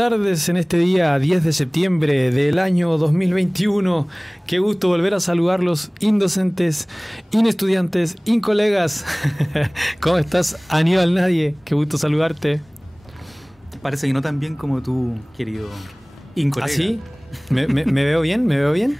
Buenas tardes en este día 10 de septiembre del año 2021. Qué gusto volver a saludarlos, indocentes, inestudiantes, incolegas. ¿Cómo estás, Aníbal Nadie? Qué gusto saludarte. Parece que no tan bien como tú, querido incolega. ¿Ah, sí? ¿Me, veo bien? ¿Me veo bien?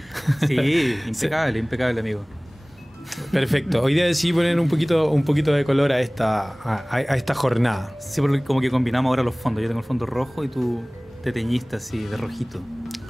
Sí, impecable, impecable, amigo. Perfecto. Hoy día decidí poner un poquito, un poquito de color a esta, a, esta jornada. Sí, porque como que combinamos ahora los fondos. Yo tengo el fondo rojo y tú te teñiste así de rojito.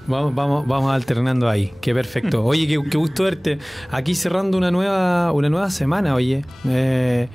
Vamos, vamos, vamos alternando ahí. Qué perfecto. Oye, qué, gusto verte. Aquí cerrando una nueva, una nueva semana, oye. Eh,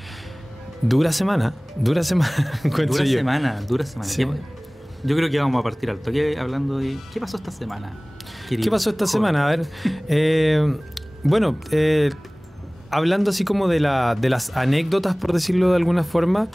dura semana. Dura semana. dura semana, dura semana. Yo creo que vamos a partir alto. ¿Qué, hablando de. ¿Qué pasó esta semana? ¿Qué pasó esta semana? A ver. Eh, bueno, eh, hablando así como de, la, de las anécdotas, por decirlo de alguna forma,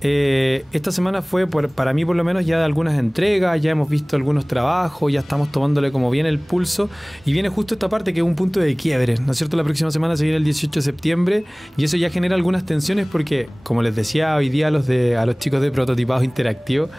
eh, esta semana fue para mí por lo menos ya de algunas entregas, ya hemos visto algunos trabajos, ya estamos tomándole como bien el pulso y viene justo esta parte que es un punto de quiebre, ¿no es cierto? La próxima semana se viene el 18 de septiembre y eso ya genera algunas tensiones porque, como les decía hoy día a los, a los chicos de prototipados interactivos,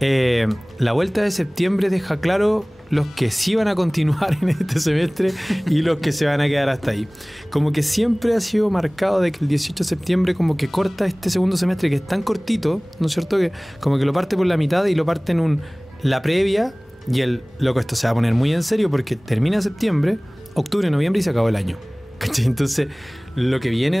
eh, la vuelta de septiembre deja claro los que sí van a continuar en este semestre y los que se van a quedar hasta ahí. Como que siempre ha sido marcado de que el 18 de septiembre como que corta este segundo semestre que es tan cortito, ¿no es cierto? Que como que lo parte por la mitad y lo parte en un la previa y el loco esto se va a poner muy en serio porque termina septiembre, octubre, noviembre y se acabó el año. Entonces, lo que viene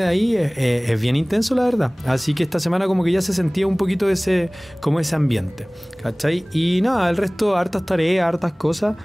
de ahí es, bien intenso, la verdad. Así que esta semana como que ya se sentía un poquito ese, como ese ambiente. ¿Cachai? Y nada, el resto, hartas tareas, hartas cosas.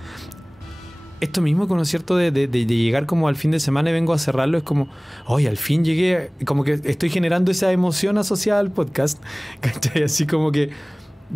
Esto mismo con cierto de, de, llegar como al fin de semana y vengo a cerrarlo, es como, oye, al fin llegué, como que estoy generando esa emoción asociada al podcast, ¿cachai? Así como que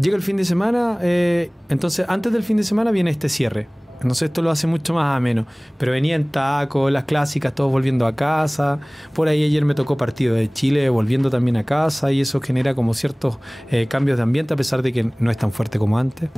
llega el fin de semana, eh, entonces antes del fin de semana viene este cierre, sé, esto lo hace mucho más ameno. Pero venía en taco, las clásicas, todos volviendo a casa. Por ahí ayer me tocó partido de Chile, volviendo también a casa. Y eso genera como ciertos eh, cambios de ambiente, a pesar de que no es tan fuerte como antes.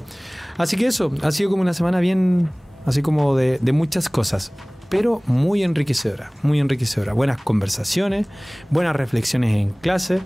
Así que eso, ha sido como una semana bien, así como de, muchas cosas. Pero muy enriquecedora, muy enriquecedora. Buenas conversaciones, buenas reflexiones en clase.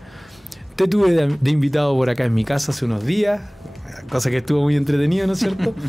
Te tuve de, de invitado por acá en mi casa hace unos días, cosa que estuvo muy entretenido, ¿no es cierto?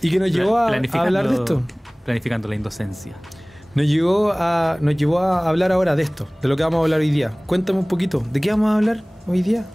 Y que nos llevó a, hablar de esto. Planificando la indocencia. Nos llevó a, nos llevó a hablar ahora de esto, de lo que vamos a hablar hoy día. Cuéntame un poquito, ¿de qué vamos a hablar hoy día?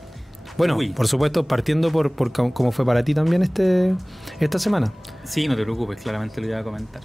Bueno, por supuesto, partiendo por, por cómo fue para ti también este esta semana. Sí, no te preocupes, claramente lo iba a comentar.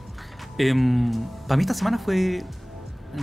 Em, para mí esta semana fue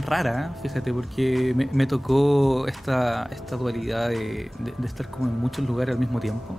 rara, fíjate, porque me, tocó esta, esta dualidad de, de, estar como en muchos lugares al mismo tiempo.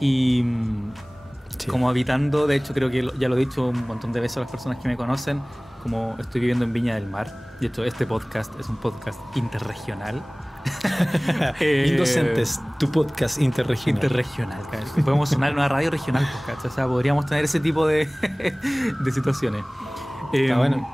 Y como habitando, de hecho creo que ya lo he dicho un montón de veces a las personas que me conocen, como estoy viviendo en Viña del Mar. De hecho, este podcast es un podcast interregional. eh, Indocentes, tu podcast interregional. Interregional, Podemos sonar en una radio regional, pues, O sea, podríamos tener ese tipo de, de situaciones. Eh, bueno,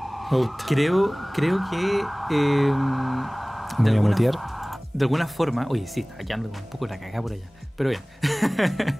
Creo, creo que. Eh, de, alguna, de alguna forma. Oye, sí, está hallando un poco la cagada por allá. Pero bien.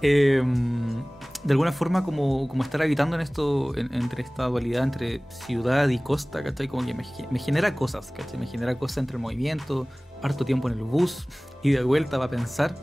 Em, de alguna forma, como, como estar habitando en esto, entre esta dualidad entre ciudad y costa, ¿cachai? Como que me, genera cosas, ¿cachai? Me genera cosas entre el movimiento, harto tiempo en el bus y de vuelta va a pensar.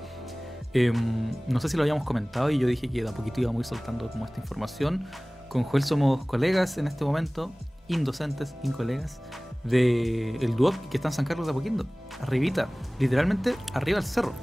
Em, no sé si lo habíamos comentado y yo dije que de a poquito íbamos soltando como esta información. Con Joel somos colegas en este momento, indocentes, incolegas, de el Duoc que está en San Carlos de Apoquindo, arribita, literalmente arriba del cerro.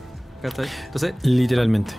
Entonces, literalmente.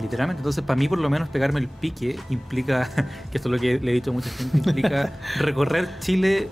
Literalmente, entonces para mí por lo menos pegarme el pique implica, que esto es lo que le he dicho a mucha gente, implica recorrer Chile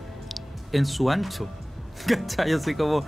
en su ancho. ¿Cachai? Así como...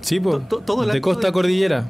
Sí, pues, todo de costa a cordillera.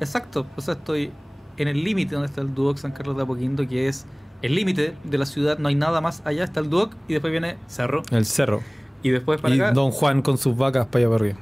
Exacto, o sea, estoy en el límite donde está el Duoc San Carlos de Apoquindo, que es el límite de la ciudad, no hay nada más allá, está el Duoc y después viene Cerro. El Cerro. Y después para y acá... Don Juan con sus vacas para allá para arriba.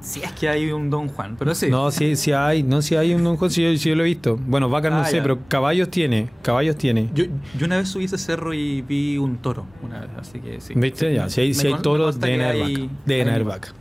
Si es que hay un Don Juan, pero sí. No, sí, sí hay, no, si hay un Don Juan, si yo, lo he visto. Bueno, vacas no ah, sé, pero caballos tiene, caballos tiene. Yo, yo, una vez subí ese cerro y vi un toro, una vez, así que sí. ¿Viste? Ya, si hay, si hay toros, deben haber vacas. Deben haber vacas.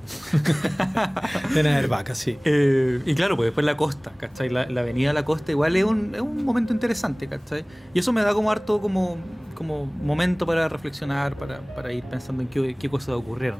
deben haber vacas, sí. Eh, y claro, pues después la costa, ¿cachai? La, avenida de la costa igual es un, es un momento interesante, ¿cachai? Y eso me da como harto como, como momento para reflexionar, para, para ir pensando en qué, qué cosas ocurrieron.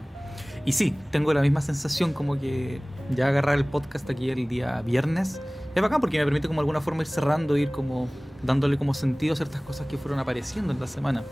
Y sí, tengo la misma sensación como que ya agarrar el podcast aquí el día viernes. es bacán porque me permite como de alguna forma ir cerrando, ir como dándole como sentido a ciertas cosas que fueron apareciendo en la semana.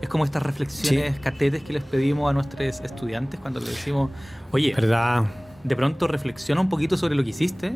Es como estas reflexiones catetes que les pedimos a nuestros estudiantes cuando les decimos, oye, ¿Verdad? de pronto reflexiona un poquito sobre lo que hiciste,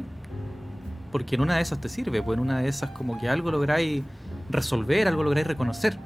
porque en una de esas te sirve, pues en una de esas como que algo lográis resolver, algo lográis reconocer.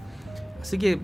Así que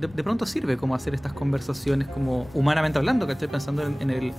de, de pronto sirve como hacer estas conversaciones como humanamente hablando, que estoy pensando en, en el...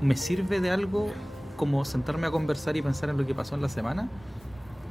¿Me sirve de algo como sentarme a conversar y pensar en lo que pasó en la semana?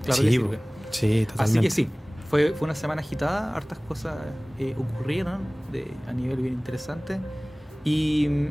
Claro sí, que sirve. sí, totalmente. Así que sí, fue, fue una semana agitada, hartas cosas eh, ocurrieron de, a nivel bien interesante. Y mm,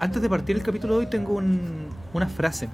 antes de partir el capítulo de hoy tengo un- una frase.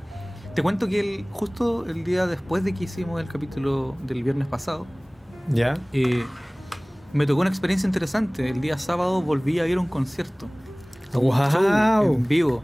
Te cuento que el- justo el día después de que hicimos el capítulo del viernes pasado, ¿Ya? eh, me tocó una experiencia interesante. El día sábado volví a ir a un concierto. show En vivo.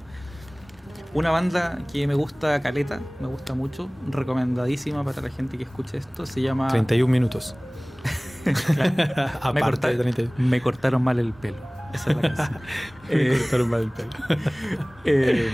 Una banda que me gusta caleta, me gusta mucho, recomendadísima para la gente que escuche esto. Se llama 31 minutos. me, Aparte corta- de 31. me cortaron mal el pelo. Esa es la canción. Me Eh, cortaron mal el pelo. eh,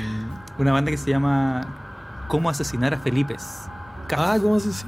una banda que se llama Cómo asesinar a Felipes. CAF. ah, ¿cómo se dice?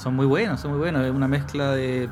Son muy buenos, son muy buenos. Es una mezcla de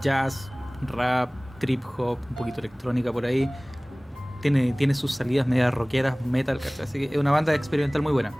jazz, rap, trip hop, un poquito electrónica por ahí. Tiene, tiene sus salidas medias rockeras, metal, ¿cachai? Así que es una banda experimental muy buena.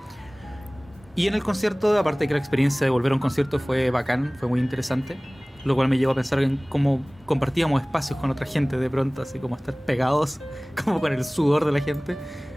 Y en el concierto, aparte de que la experiencia de volver a un concierto fue bacán, fue muy interesante, lo cual me llevó a pensar en cómo compartíamos espacios con otra gente de pronto, así como estar pegados, como con el sudor de la gente.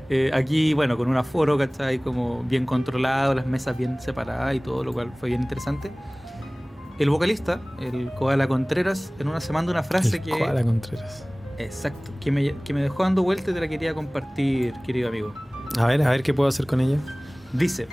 Eh, aquí, bueno, con un aforo, ¿cachai? Como bien controlado, las mesas bien separadas y todo, lo cual fue bien interesante. El vocalista, el Koala Contreras, en una semana una frase El que... Koala Contreras. Exacto, que me, que me dejó dando vuelta y te la quería compartir, querido amigo. A ver, a ver qué puedo hacer con ella. Dice,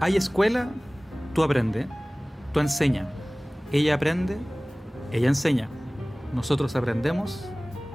hay escuela, tú aprende, tú enseña. Ella aprende, ella enseña. Nosotros aprendemos,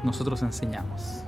nosotros enseñamos.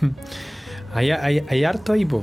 Hay, hay, hay harto ahí, po.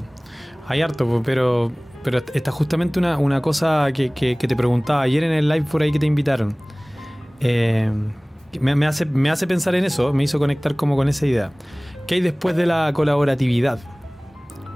Hay harto, po, pero, pero está justamente una, una cosa que, que- que te preguntaba ayer en el live por ahí que te invitaron. Eh, me, me hace, me hace pensar en eso, me hizo conectar como con esa idea. ¿Qué hay después de la colaboratividad?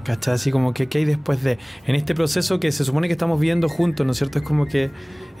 ¿Cachai? Así como que qué hay después de... En este proceso que se supone que estamos viendo juntos, ¿no es cierto? Es como que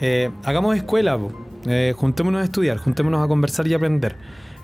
eh, hagamos escuela. Eh, juntémonos a estudiar, juntémonos a conversar y aprender.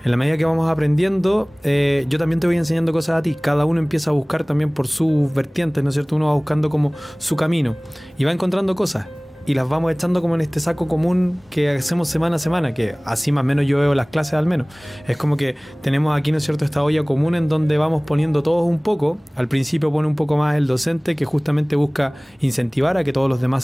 En la medida que vamos aprendiendo, eh, yo también te voy enseñando cosas a ti. Cada uno empieza a buscar también por sus vertientes, ¿no es cierto? Uno va buscando como su camino y va encontrando cosas. Y las vamos echando como en este saco común que hacemos semana a semana, que así más o menos yo veo las clases al menos. Es como que tenemos aquí, ¿no es cierto?, esta olla común en donde vamos poniendo todos un poco. Al principio pone un poco más el docente que justamente busca incentivar a que todos los demás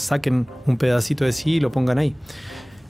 saquen un pedacito de sí y lo pongan ahí.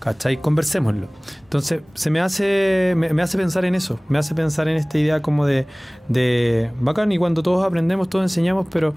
¿Cachai? Conversémoslo. Entonces, se me hace, me, hace pensar en eso, me hace pensar en esta idea como de, de bacán y cuando todos aprendemos, todos enseñamos, pero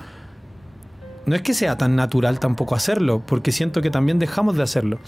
no es que sea tan natural tampoco hacerlo, porque siento que también dejamos de hacerlo.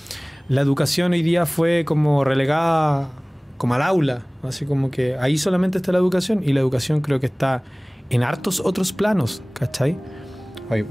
La educación hoy día fue como relegada como al aula, así como que ahí solamente está la educación y la educación creo que está en hartos otros planos, ¿cachai?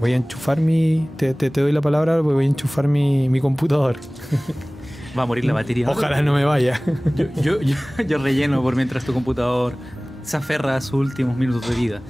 Voy a enchufar mi, te, doy la palabra, voy a enchufar mi computador. Va a morir la batería. Ojalá no me vaya. Yo, yo, yo, yo relleno por mientras tu computador se aferra a sus últimos minutos de vida.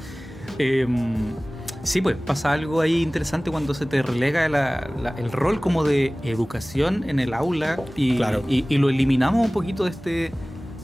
Eh, sí, pues pasa algo ahí interesante cuando se te relega la- la- el rol como de educación en el aula y, Claro. y- y lo eliminamos un poquito de este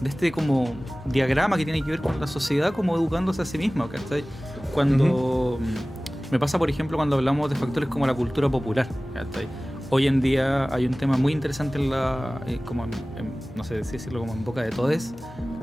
de este como diagrama que tiene que ver con la sociedad como educándose a sí misma, ¿cachai? Cuando mm, me pasa, por ejemplo, cuando hablamos de factores como la cultura popular, ¿cachai? Hoy en día hay un tema muy interesante en la, eh, como en- en- no sé si decirlo como en boca de todos,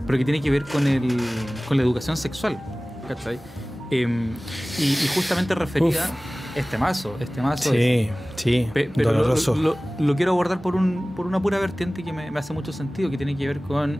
pero que tiene que ver con, el, con la educación sexual, ¿cachai? Em, y, y justamente referida este mazo, este mazo es- Sí, sí, Pe- pero lo, doloroso. lo- lo quiero abordar por, un, por una pura vertiente que me, me hace mucho sentido, que tiene que ver con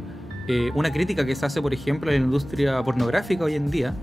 eh, una crítica que se hace, por ejemplo, en la industria pornográfica hoy en día,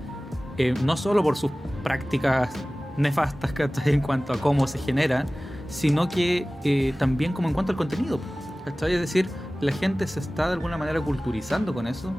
eh, no solo por sus prácticas nefastas ¿cachai? en cuanto a cómo se generan, sino que eh, también como en cuanto al contenido. ¿cachai? Es decir, la gente se está de alguna manera culturizando con eso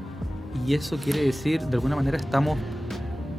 y eso quiere decir, de alguna manera estamos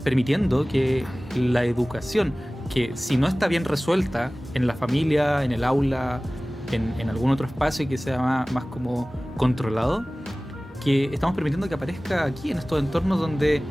permitiendo que la educación, que si no está bien resuelta en la familia, en el aula, en, algún otro espacio y que sea más, más como controlado, que estamos permitiendo que aparezca aquí, en estos entornos donde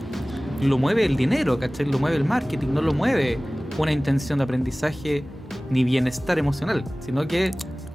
lo mueve el dinero, ¿cachai? Lo mueve el marketing, no lo mueve una intención de aprendizaje ni bienestar emocional, sino que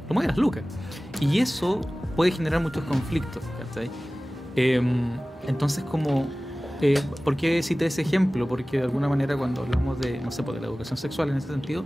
lo mueve las lucas. Y eso puede generar muchos conflictos, ¿cachai? Em, entonces, como, eh, ¿por qué cité ese ejemplo? Porque de alguna manera cuando hablamos de, no sé, pues, de la educación sexual en ese sentido,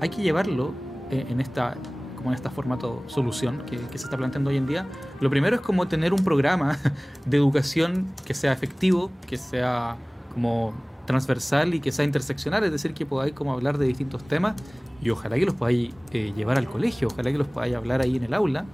hay que llevarlo eh, en esta como en esta formato solución que, que, se está planteando hoy en día. Lo primero es como tener un programa de educación que sea efectivo, que sea como transversal y que sea interseccional, es decir, que podáis como hablar de distintos temas y ojalá que los podáis eh, llevar al colegio, ojalá que los podáis hablar ahí en el aula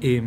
eh,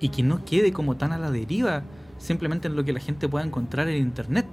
y que no quede como tan a la deriva simplemente en lo que la gente pueda encontrar en internet.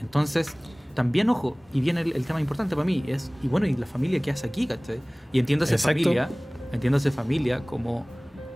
Entonces, también, ojo, y viene el, el, tema importante para mí, es, y bueno, y la familia que hace aquí, ¿cachai? Y entiéndase familia, entiéndase familia como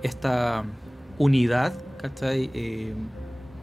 esta unidad, ¿cachai? Eh,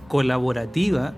colaborativa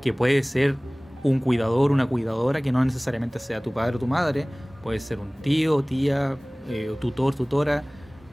que puede ser un cuidador, una cuidadora, que no necesariamente sea tu padre o tu madre, puede ser un tío, tía, eh, tutor, tutora,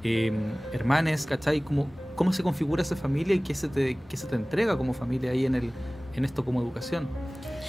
eh, hermanes, ¿cachai? ¿Cómo, ¿Cómo se configura esa familia y qué se te, qué se te entrega como familia ahí en, el, en esto como educación?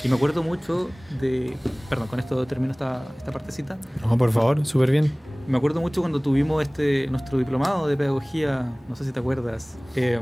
Y me acuerdo mucho de. Perdón, con esto termino esta, esta partecita. No, por favor, súper bien. Me acuerdo mucho cuando tuvimos este nuestro diplomado de pedagogía, no sé si te acuerdas. Eh,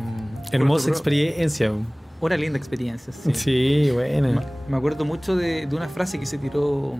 Hermosa experiencia. Una linda experiencia, sí. Sí, bueno. Me, acuerdo mucho de, de, una frase que se tiró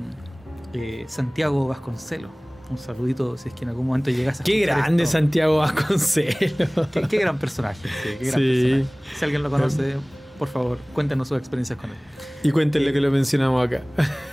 eh, Santiago Vasconcelos. Un saludito si es que en algún momento llegas a Qué grande esto. Santiago Vasconcelos. Qué, qué, gran personaje, sí, qué gran sí. personaje. Si alguien lo conoce, por favor, cuéntenos sus experiencias con él. Y cuéntenle eh, que lo mencionamos acá.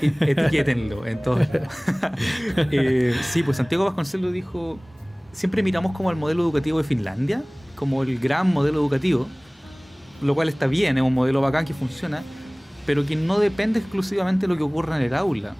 Etiquétenlo en todo. eh, sí, pues Santiago Vasconcelos dijo, siempre miramos como el modelo educativo de Finlandia, como el gran modelo educativo, lo cual está bien, es un modelo bacán que funciona, pero que no depende exclusivamente de lo que ocurra en el aula,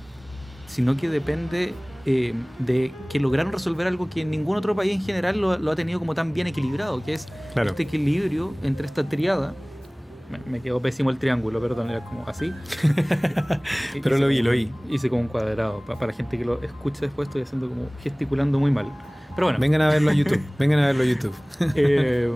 sino que depende eh, de que lograron resolver algo que ningún otro país en general lo, lo ha tenido como tan bien equilibrado, que es claro. este equilibrio entre esta triada me, me, quedó pésimo el triángulo, perdón, era como así. Pero lo vi, lo vi. Hice como un cuadrado. Para, para la gente que lo escucha después, estoy haciendo como gesticulando muy mal. Pero bueno. Vengan a verlo a YouTube. vengan a verlo a YouTube. eh,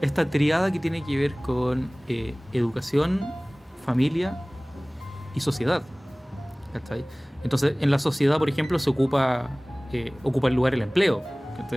esta triada que tiene que ver con eh, educación, familia y sociedad. Entonces, en la sociedad, por ejemplo, se ocupa, eh, ocupa el lugar el empleo.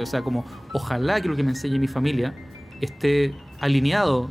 O sea, como ojalá que lo que me enseñe mi familia esté alineado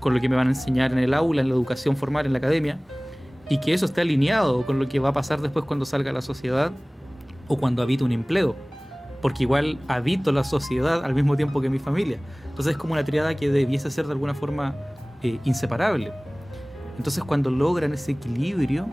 con lo que me van a enseñar en el aula, en la educación formal, en la academia, y que eso esté alineado con lo que va a pasar después cuando salga a la sociedad o cuando habito un empleo. Porque igual habito la sociedad al mismo tiempo que mi familia. Entonces es como una triada que debiese ser de alguna forma eh, inseparable. Entonces cuando logran ese equilibrio,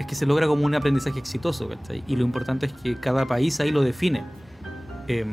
es que se logra como un aprendizaje exitoso. ¿cachai? Y lo importante es que cada país ahí lo define. Eh,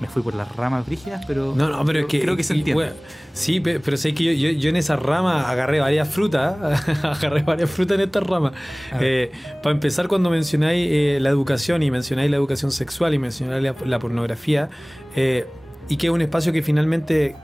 me fui por las ramas brígidas, pero, no, no, pero creo, es que, creo que se entiende. Bueno, sí, pero, pero sé que yo, yo, yo, en esa rama agarré varias frutas, agarré varias frutas en esta rama. Eh, para empezar, cuando mencionáis eh, la educación y mencionáis la educación sexual y mencionáis la, la pornografía, eh, y que es un espacio que finalmente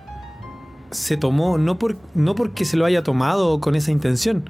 se tomó, no, por, no porque se lo haya tomado con esa intención,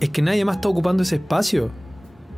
es que nadie más está ocupando ese espacio.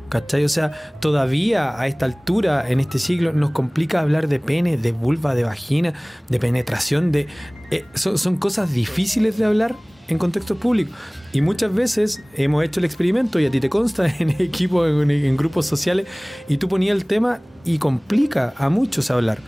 ¿Cachai? O sea, todavía a esta altura, en este siglo, nos complica hablar de pene, de vulva, de vagina, de penetración, de. Eh, son, cosas difíciles de hablar en contextos públicos. Y muchas veces hemos hecho el experimento, y a ti te consta en equipos, en, en, grupos sociales, y tú ponías el tema y complica a muchos hablar.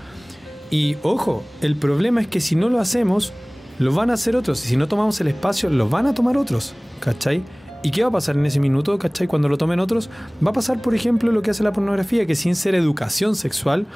Y ojo, el problema es que si no lo hacemos, lo van a hacer otros. Y si no tomamos el espacio, lo van a tomar otros. ¿Cachai? ¿Y qué va a pasar en ese minuto, cachai? Cuando lo tomen otros, va a pasar, por ejemplo, lo que hace la pornografía, que sin ser educación sexual,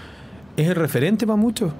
es el referente para muchos.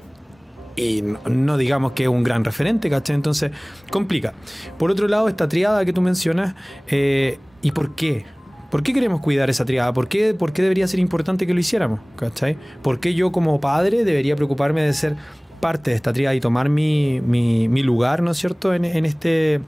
Y no, digamos que es un gran referente, ¿cachai? Entonces, complica. Por otro lado, esta triada que tú mencionas, eh, ¿y por qué? ¿Por qué queremos cuidar esa triada? ¿Por qué, ¿Por qué debería ser importante que lo hiciéramos? ¿Cachai? ¿Por qué yo como padre debería preocuparme de ser parte de esta triada y tomar mi, mi, mi lugar, ¿no es cierto?, en, en este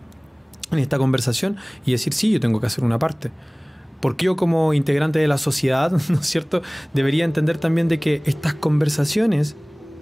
en esta conversación y decir, sí, yo tengo que hacer una parte. Porque yo como integrante de la sociedad, ¿no es cierto?, debería entender también de que estas conversaciones,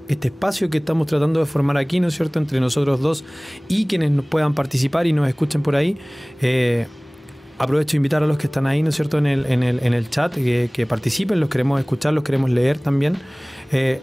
este espacio que estamos tratando de formar aquí, ¿no es cierto?, entre nosotros dos y quienes nos puedan participar y nos escuchen por ahí, eh, aprovecho de invitar a los que están ahí, ¿no es cierto?, en el, en el, en el chat, que, que participen, los queremos escuchar, los queremos leer también. Eh,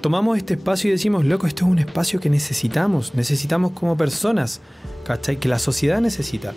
tomamos este espacio y decimos, loco, esto es un espacio que necesitamos, necesitamos como personas, ¿cachai? Que la sociedad necesita.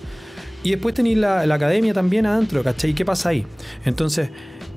Y después tenéis la, academia también adentro, ¿cachai? ¿Qué pasa ahí? Entonces,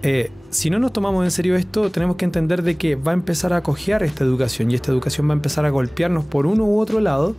eh, si no nos tomamos en serio esto, tenemos que entender de que va a empezar a cojear esta educación y esta educación va a empezar a golpearnos por uno u otro lado,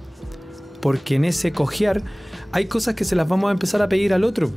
porque en ese cojear hay cosas que se las vamos a empezar a pedir al otro.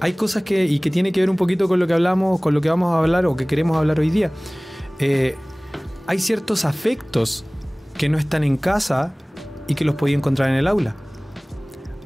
Hay cosas que, y que tiene que ver un poquito con lo que hablamos, con lo que vamos a hablar o que queremos hablar hoy día. Eh, hay ciertos afectos que no están en casa y que los podía encontrar en el aula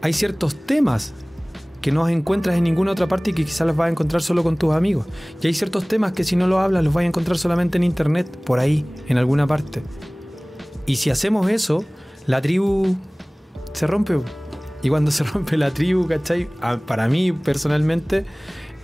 hay ciertos temas que no encuentras en ninguna otra parte y que quizás los vas a encontrar solo con tus amigos. Y hay ciertos temas que si no los hablas los vas a encontrar solamente en internet, por ahí, en alguna parte. Y si hacemos eso, la tribu se rompe. Y cuando se rompe la tribu, ¿cachai? para mí personalmente,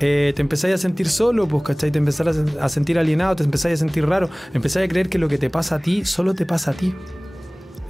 eh, te empezáis a sentir solo, pues, ¿cachai? Te empezáis a sentir alienado, te empezáis a sentir raro, empezáis a creer que lo que te pasa a ti solo te pasa a ti.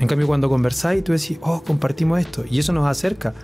En cambio, cuando conversáis, tú decís, oh, compartimos esto. Y eso nos acerca,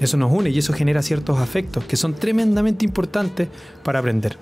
eso nos une y eso genera ciertos afectos que son tremendamente importantes para aprender.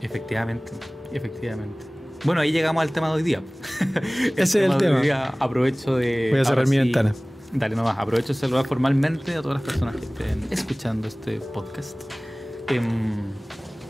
Efectivamente, efectivamente. Bueno, ahí llegamos al tema de hoy día. Ese es el tema. día, aprovecho de. Voy a cerrar mi ventana. Dale nomás, aprovecho de saludar formalmente a todas las personas que estén escuchando este podcast. Em,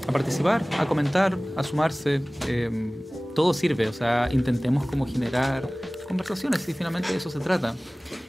a participar, a comentar, a sumarse. Em, todo sirve, o sea, intentemos como generar conversaciones y finalmente de eso se trata.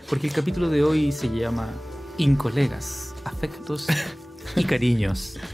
Porque el capítulo de hoy se llama Incolegas, afectos y cariños.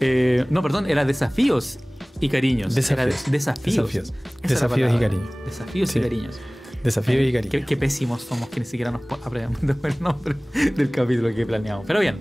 Eh, no, perdón, era desafíos y cariños. Desafíos. desafíos. Desafíos, y cariños. Desafíos y cariños. Desafíos y cariños. Qué, pésimos somos que ni siquiera nos aprendemos el nombre del capítulo que planeamos. Pero bien,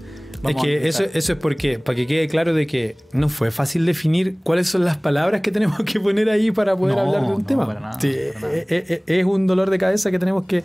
es que eso, eso es porque, para que quede claro de que no fue fácil definir cuáles son las palabras que tenemos que poner ahí para poder hablar de un tema. Es, un dolor de cabeza que tenemos que,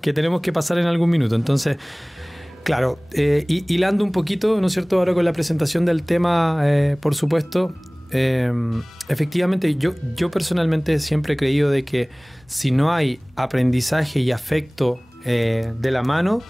que tenemos que pasar en algún minuto. Entonces, claro, eh, hilando un poquito, ¿no es cierto? Ahora con la presentación del tema, eh, por supuesto, eh, efectivamente, yo, yo personalmente siempre he creído de que si no hay aprendizaje y afecto de la mano,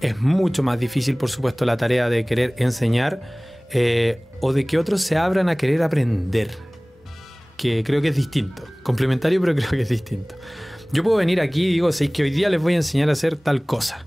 es mucho más difícil, por supuesto, la tarea de querer enseñar eh, o de que otros se abran a querer aprender, que creo que es distinto. Complementario, pero creo que es distinto. Yo puedo venir aquí y digo, si que hoy día les voy a enseñar a hacer tal cosa.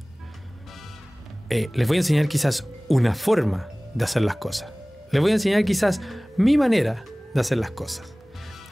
Eh, les voy a enseñar quizás una forma de hacer las cosas. Les voy a enseñar quizás mi manera de hacer las cosas.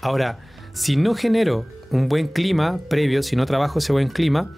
Ahora, si no genero un buen clima previo, si no trabajo ese buen clima,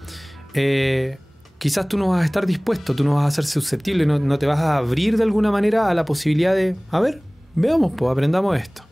eh, quizás tú no vas a estar dispuesto, tú no vas a ser susceptible, no, te vas a abrir de alguna manera a la posibilidad de, a ver, veamos, pues aprendamos esto.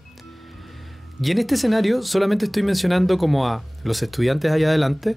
Y en este escenario solamente estoy mencionando como a los estudiantes allá adelante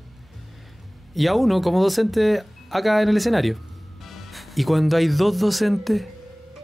y a uno como docente acá en el escenario. Y cuando hay dos docentes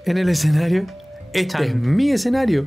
en el escenario, este es mi escenario.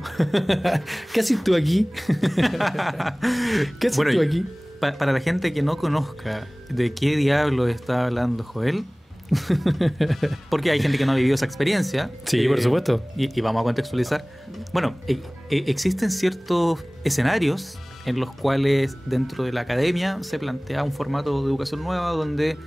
¿Qué haces tú aquí? ¿Qué haces tú aquí? Para la gente que no conozca de qué diablo está hablando Joel, porque hay gente que no ha vivido esa experiencia. Sí, por eh, supuesto. Y, vamos a contextualizar. Bueno, e, e, existen ciertos escenarios en los cuales dentro de la academia se plantea un formato de educación nueva donde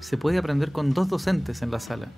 se puede aprender con dos docentes en la sala.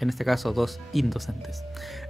En este caso, dos indocentes.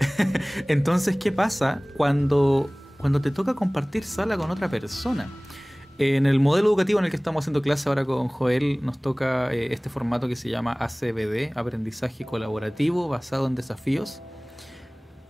Entonces, ¿qué pasa cuando, cuando te toca compartir sala con otra persona? En el modelo educativo en el que estamos haciendo clase ahora con Joel, nos toca eh, este formato que se llama ACBD, Aprendizaje Colaborativo Basado en Desafíos,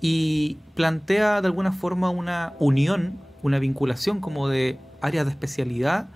y plantea de alguna forma una unión, una vinculación como de áreas de especialidad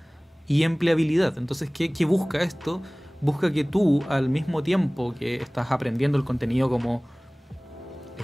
y empleabilidad. Entonces, ¿qué, busca esto? Busca que tú, al mismo tiempo que estás aprendiendo el contenido como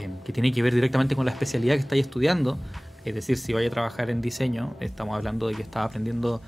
eh, que tiene que ver directamente con la especialidad que estás estudiando, es decir, si vaya a trabajar en diseño, estamos hablando de que estás aprendiendo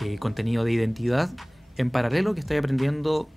eh, contenido de identidad. En paralelo que estás aprendiendo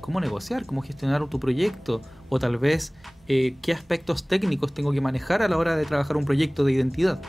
cómo negociar, cómo gestionar tu proyecto o tal vez eh, qué aspectos técnicos tengo que manejar a la hora de trabajar un proyecto de identidad.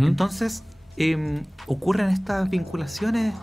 Entonces, em, ocurren estas vinculaciones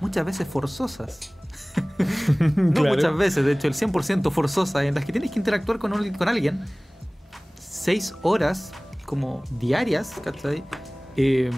muchas veces forzosas. no muchas veces, de hecho el 100% forzosas en las que tienes que interactuar con, con alguien seis horas como diarias, ¿cachai? Eh,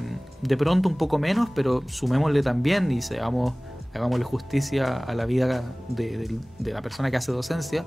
de pronto un poco menos, pero sumémosle también y seamos, hagámosle justicia a la vida de, la persona que hace docencia,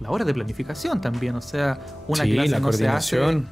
la hora de planificación también, o sea, una clase no se hace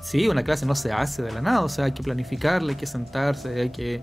Sí, una clase no se hace de la nada, o sea, hay que planificarla, hay que sentarse, hay que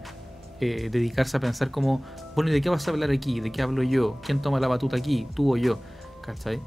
eh, dedicarse a pensar como, bueno, ¿y de qué vas a hablar aquí? ¿De qué hablo yo? ¿Quién toma la batuta aquí? ¿Tú o yo? ¿Cachai?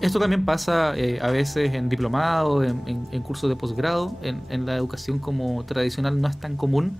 Esto también pasa eh, a veces en diplomado, en, en, cursos de posgrado, en, en, la educación como tradicional no es tan común,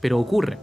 pero ocurre.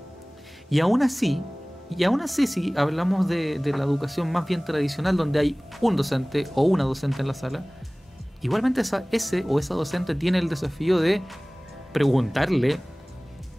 Y aún así, y aún así si hablamos de, de la educación más bien tradicional, donde hay un docente o una docente en la sala, igualmente esa, ese o esa docente tiene el desafío de preguntarle,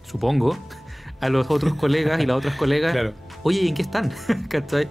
supongo, a los otros colegas y las otras colegas, Claro. oye, ¿en qué están? ¿Cachai?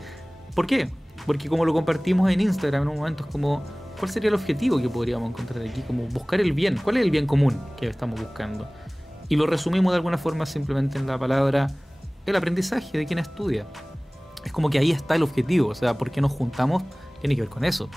¿Por qué? Porque como lo compartimos en Instagram en un momento es como, ¿cuál sería el objetivo que podríamos encontrar aquí? Como buscar el bien. ¿Cuál es el bien común que estamos buscando? Y lo resumimos de alguna forma simplemente en la palabra el aprendizaje de quien estudia. Es como que ahí está el objetivo. O sea, ¿por qué nos juntamos? Tiene que ver con eso.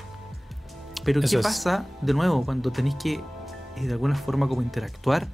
Pero Eso ¿qué es. pasa de nuevo cuando tenéis que eh, de alguna forma como interactuar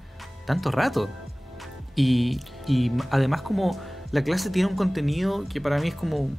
tanto rato? Y, y además como la clase tiene un contenido que para mí es como...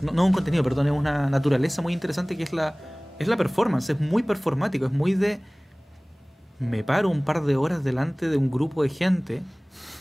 No, no un contenido, perdón, es una naturaleza muy interesante que es la, es la performance. Es muy performático, es muy de... Me paro un par de horas delante de un grupo de gente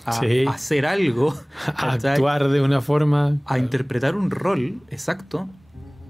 a, Sí. a hacer algo. A actuar de una forma. a interpretar un rol, exacto.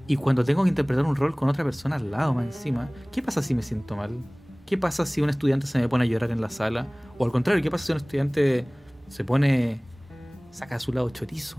Y cuando tengo que interpretar un rol con otra persona al lado, más encima, ¿qué pasa si me siento mal? ¿Qué pasa si un estudiante se me pone a llorar en la sala? O al contrario, ¿qué pasa si un estudiante se pone. saca a su lado chorizo?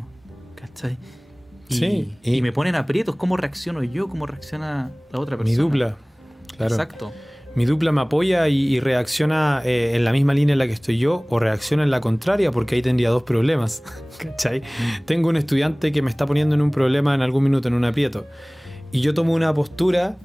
¿Cachai? Y, Sí, y, y- me ponen aprietos. ¿Cómo reacciono yo? ¿Cómo reacciona la otra persona? Mi dupla. Claro. Exacto. Mi dupla me apoya y, y reacciona eh, en la misma línea en la que estoy yo o reacciona en la contraria porque ahí tendría dos problemas. ¿Cachai? Tengo un estudiante que me está poniendo en un problema en algún minuto, en un aprieto. Y yo tomo una postura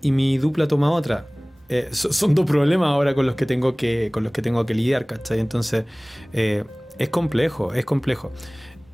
y mi dupla toma otra. Eh, so- son dos problemas ahora con los que tengo que, con los que, tengo que lidiar, ¿cachai? Entonces, eh, es complejo, es complejo.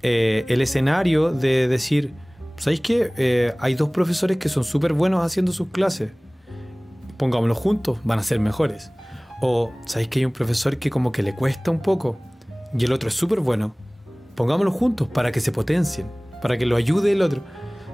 Eh, el escenario de decir, ¿sabéis qué? Eh, hay dos profesores que son súper buenos haciendo sus clases pongámoslos juntos, van a ser mejores. O, ¿sabéis que hay un profesor que como que le cuesta un poco y el otro es súper bueno? Pongámoslos juntos para que se potencien, para que lo ayude el otro.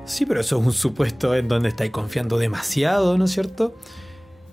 Sí, pero eso es un supuesto en donde estáis confiando demasiado, ¿no es cierto?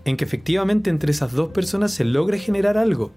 En que efectivamente entre esas dos personas se logre generar algo.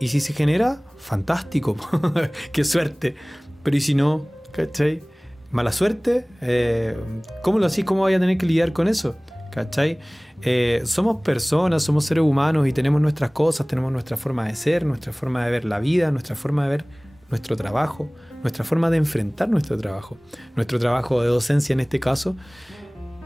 Y si se genera, fantástico, qué suerte. Pero y si no, ¿cachai? Mala suerte, eh, ¿cómo lo hacís? ¿Cómo vais a tener que lidiar con eso? ¿Cachai? Eh, somos personas, somos seres humanos y tenemos nuestras cosas, tenemos nuestra forma de ser, nuestra forma de ver la vida, nuestra forma de ver nuestro trabajo, nuestra forma de enfrentar nuestro trabajo, nuestro trabajo de docencia en este caso.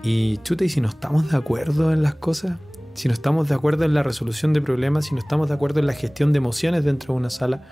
Y chuta, y si no estamos de acuerdo en las cosas, si no estamos de acuerdo en la resolución de problemas, si no estamos de acuerdo en la gestión de emociones dentro de una sala,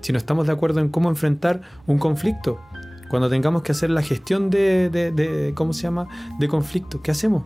si no estamos de acuerdo en cómo enfrentar un conflicto, cuando tengamos que hacer la gestión de, de- de- ¿cómo se llama?, de conflicto, ¿qué hacemos?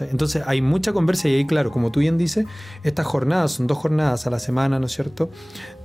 Entonces hay mucha conversa y ahí, claro, como tú bien dices, estas jornadas son dos jornadas a la semana, ¿no es cierto?,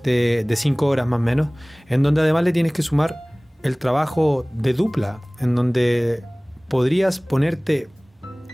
de, de cinco horas más o menos, en donde además le tienes que sumar el trabajo de dupla, en donde podrías ponerte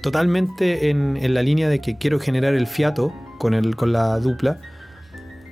totalmente en, en la línea de que quiero generar el fiato con, el, con la dupla,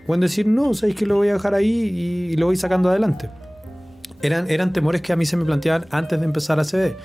o en decir, no, sabéis que lo voy a dejar ahí y, lo voy sacando adelante. Eran, eran temores que a mí se me planteaban antes de empezar a CD.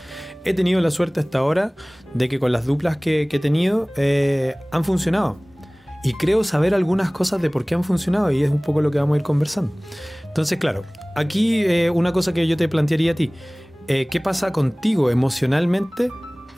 He tenido la suerte hasta ahora de que con las duplas que, que he tenido eh, han funcionado. Y creo saber algunas cosas de por qué han funcionado y es un poco lo que vamos a ir conversando. Entonces, claro, aquí eh, una cosa que yo te plantearía a ti. eh, ¿Qué pasa contigo emocionalmente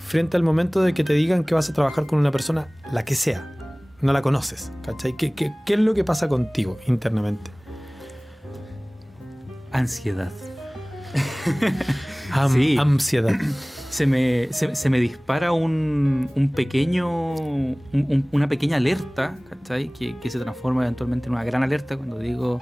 frente al momento de que te digan que vas a trabajar con una persona, la que sea? No la conoces, ¿cachai? ¿Qué, qué, qué es lo que pasa contigo internamente? Ansiedad. Am- Sí. Ansiedad. se me, se, se me dispara un, un pequeño, un- un- una pequeña alerta, ¿cachai? Que, que se transforma eventualmente en una gran alerta cuando digo,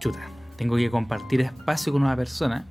chuta, tengo que compartir espacio con una persona.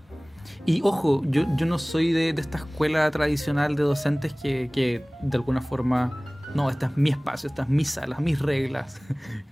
Y ojo, yo, yo no soy de, de esta escuela tradicional de docentes que, que de alguna forma, no, este es mi espacio, esta es mi sala, mis reglas.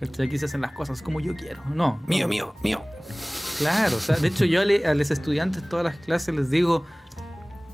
Aquí se hacen las cosas como yo quiero. No. Mío, no. mío, mío. Claro, o sea, de hecho yo a los estudiantes todas las clases les digo,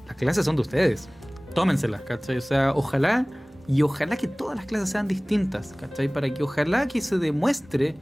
las clases son de ustedes, tómenselas, ¿cachai? O sea, ojalá, y ojalá que todas las clases sean distintas, ¿cachai? Para que ojalá que se demuestre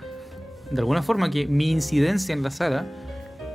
de alguna forma que mi incidencia en la sala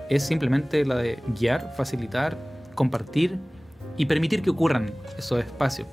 es simplemente la de guiar, facilitar, compartir y permitir que ocurran esos espacios.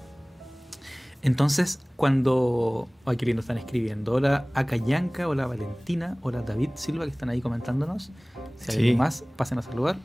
Entonces, cuando. Ay, qué lindo están escribiendo. Hola Acayanca, hola Valentina, hola David Silva, que están ahí comentándonos. Si hay alguien más, pasen a saludar.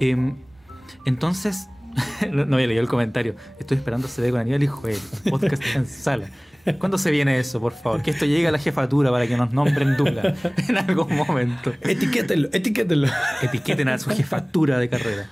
Em, entonces, no, no había leído el comentario. Estoy esperando se ve con Aníbal y Joel. Podcast en sala. ¿Cuándo se viene eso, por favor? Que esto llegue a la jefatura para que nos nombren dupla en algún momento. Etiquétenlo, etiquétenlo. Etiqueten a su jefatura de carrera.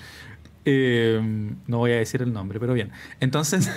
Eh, no voy a decir el nombre, pero bien. Entonces,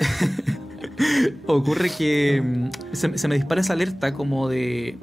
ocurre que mm, se, se me dispara esa alerta como de...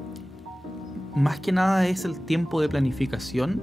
Más que nada es el tiempo de planificación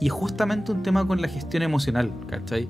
y justamente un tema con la gestión emocional, ¿cachai?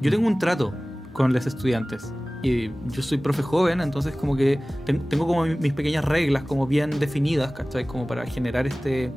Yo tengo un trato con los estudiantes y yo soy profe joven, entonces como que tengo como mis pequeñas reglas como bien definidas, ¿cachai? Como para generar este,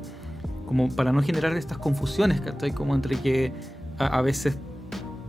como para no generar estas confusiones, ¿cachai? Como entre que a, veces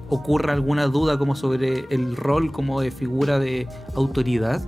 ocurra alguna duda como sobre el rol como de figura de autoridad,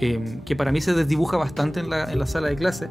em, que para mí se desdibuja bastante en la, en la sala de clase,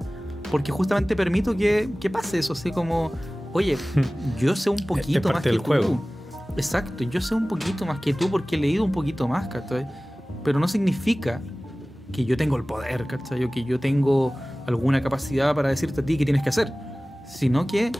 porque justamente permito que, que pase eso, así como, oye, yo sé un poquito más que del tú. juego. Exacto, yo sé un poquito más que tú porque he leído un poquito más, ¿cachai? Pero no significa que yo tengo el poder, ¿cachai? O que yo tengo alguna capacidad para decirte a ti qué tienes que hacer. Sino que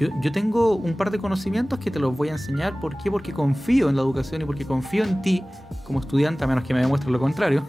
yo, yo, tengo un par de conocimientos que te los voy a enseñar. ¿Por qué? Porque confío en la educación y porque confío en ti como estudiante, a menos que me demuestres lo contrario.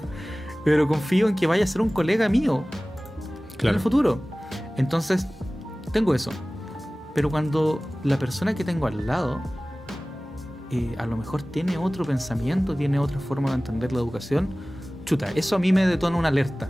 Pero confío en que vaya a ser un colega mío Claro. en el futuro. Entonces, tengo eso. Pero cuando la persona que tengo al lado a lo mejor tiene otro pensamiento, tiene otra forma de entender la educación, chuta, eso a mí me detona una alerta.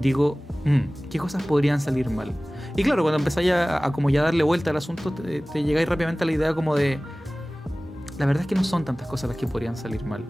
Digo, "Mm, ¿qué cosas podrían salir mal? Y claro, cuando empezáis a, a como ya darle vuelta al asunto, te, te llegáis rápidamente a la idea como de, la verdad es que no son tantas cosas las que podrían salir mal.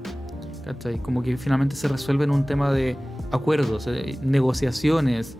¿cachai? Como que finalmente se resuelve en un tema de acuerdos, eh, negociaciones,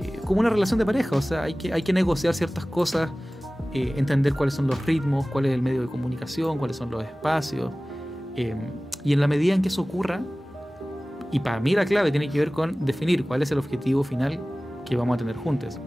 eh, como una relación de pareja, o sea, hay que, hay que negociar ciertas cosas, eh, entender cuáles son los ritmos, cuál es el medio de comunicación, cuáles son los espacios, eh, y en la medida en que eso ocurra, y para mí la clave tiene que ver con definir cuál es el objetivo final que vamos a tener juntos.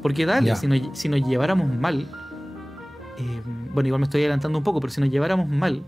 Porque dale, si nos, si nos lleváramos mal, eh, bueno, igual me estoy adelantando un poco, pero si nos lleváramos mal,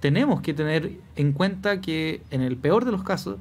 tenemos que tener en cuenta que en el peor de los casos,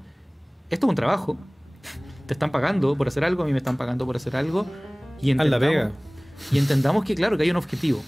esto es un trabajo. Te están pagando por hacer algo, a mí me están pagando por hacer algo. Y Haz la pega. Y entendamos que, claro, que hay un objetivo.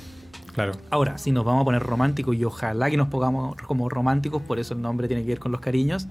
Claro. Ahora, si nos vamos a poner románticos, y ojalá que nos pongamos como románticos, por eso el nombre tiene que ver con los cariños,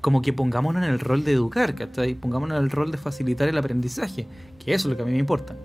como que pongámonos en el rol de educar, ¿cachai? Pongámonos en el rol de facilitar el aprendizaje, que eso es lo que a mí me importa.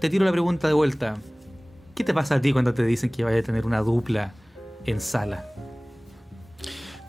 Te tiro la pregunta de vuelta. ¿Qué te pasa a ti cuando te dicen que vaya a tener una dupla en sala?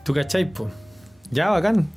¿Tú cachai, po? Ya, bacán.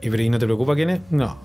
¿Y, pero, ¿y no te preocupa quién es? No.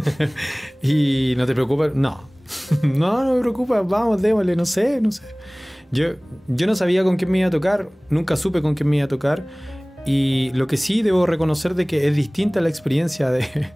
¿Y no te preocupa? No. no, no me preocupa. Vamos, démosle, no sé, no sé. Yo, yo no sabía con quién me iba a tocar, nunca supe con quién me iba a tocar. Y lo que sí debo reconocer de que es distinta la experiencia de,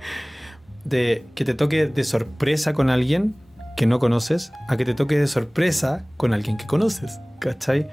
que te toque de sorpresa con alguien que no conoces a que te toque de sorpresa con alguien que conoces. ¿Cachai?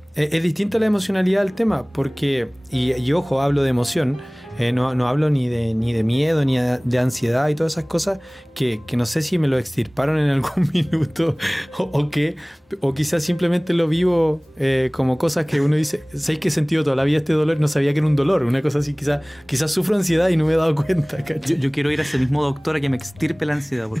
Eh, Es distinta la emocionalidad del tema, porque, y, y ojo, hablo de emoción, eh, no, no hablo ni de, ni de miedo, ni de, ansiedad y todas esas cosas, que, que no sé si me lo extirparon en algún minuto o, o qué, o quizás simplemente lo vivo eh, como cosas que uno dice, ¿sabes que he sentido toda la vida este dolor? No sabía que era un dolor, una cosa así, quizás quizás sufro ansiedad y no me he dado cuenta, Yo, yo quiero ir a ese mismo doctor a que me extirpe la ansiedad, por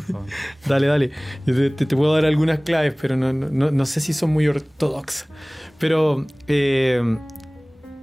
favor. Dale, dale. Te, te- te puedo dar algunas claves, pero no, no- no, no sé si son muy ortodoxas. Pero eh,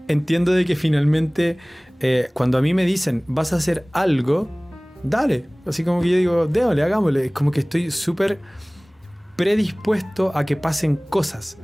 entiendo de que finalmente, eh, cuando a mí me dicen, vas a hacer algo, dale. Así como que yo digo, démosle, hagámosle. Es como que estoy súper predispuesto a que pasen cosas.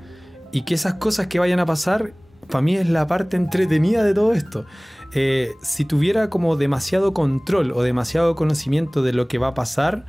Y que esas cosas que vayan a pasar, para mí es la parte entretenida de todo esto. Eh, si tuviera como demasiado control o demasiado conocimiento de lo que va a pasar,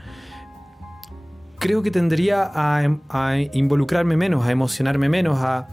creo que tendría a, em- a involucrarme menos, a emocionarme menos, a,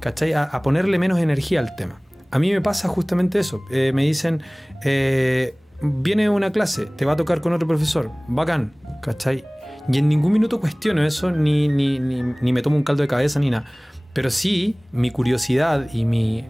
¿cachai? A, a ponerle menos energía al tema. A mí me pasa justamente eso. Eh, me dicen, eh, viene una clase, te va a tocar con otro profesor, bacán, ¿cachai? Y en ningún minuto cuestiono eso, ni, ni, ni, ni me tomo un caldo de cabeza, ni nada. Pero sí, mi curiosidad y mi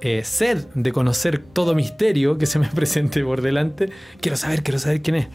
eh, sed de conocer todo misterio que se me presente por delante, quiero saber, quiero saber quién es.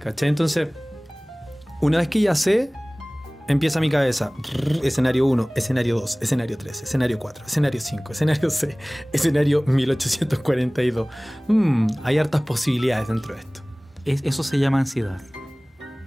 ¿Cachai? Entonces, una vez que ya sé, empieza mi cabeza. Escenario 1, escenario 2, escenario 3, escenario 4, escenario 5, escenario 6, escenario 1842. Mm, hay hartas posibilidades dentro de esto. eso se llama ansiedad.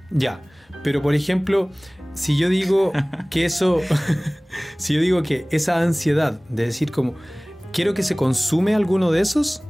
Ya, pero por ejemplo, si yo digo que eso, si yo digo que esa ansiedad de decir como, quiero que se consume alguno de esos,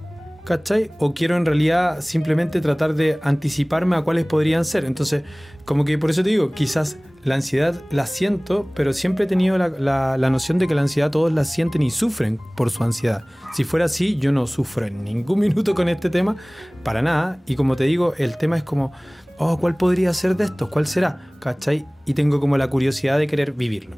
¿cachai? O quiero en realidad simplemente tratar de anticiparme a cuáles podrían ser. Entonces, como que por eso te digo, quizás la ansiedad la siento, pero siempre he tenido la, noción de que la ansiedad todos la sienten y sufren por su ansiedad. Si fuera así, yo no sufro en ningún minuto con este tema, para nada. Y como te digo, el tema es como, oh, ¿cuál podría ser de estos? ¿Cuál será? ¿Cachai? Y tengo como la curiosidad de querer vivirlo.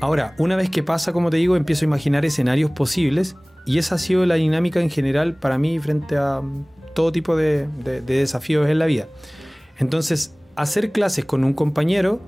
Ahora, una vez que pasa, como te digo, empiezo a imaginar escenarios posibles y esa ha sido la dinámica en general para mí frente a mm, todo tipo de, desafíos en la vida. Entonces, hacer clases con un compañero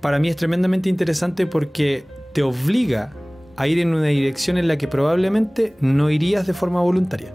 para mí es tremendamente interesante porque te obliga a ir en una dirección en la que probablemente no irías de forma voluntaria.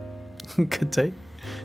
¿Cachai?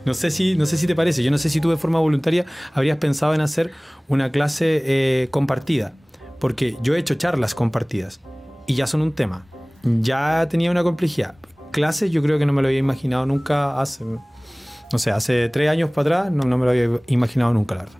No sé, si, no sé si te parece, yo no sé si tú de forma voluntaria habrías pensado en hacer una clase eh, compartida, porque yo he hecho charlas compartidas y ya son un tema ya tenía una complejidad. Clases yo creo que no me lo había imaginado nunca hace, no sé, hace tres años para atrás, no, me lo había imaginado nunca, la verdad.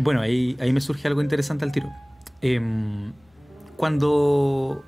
Bueno, ahí, ahí me surge algo interesante al tiro. Em, cuando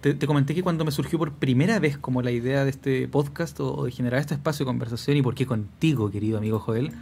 te, comenté que cuando me surgió por primera vez como la idea de este podcast o, de generar este espacio de conversación y por qué contigo, querido amigo Joel,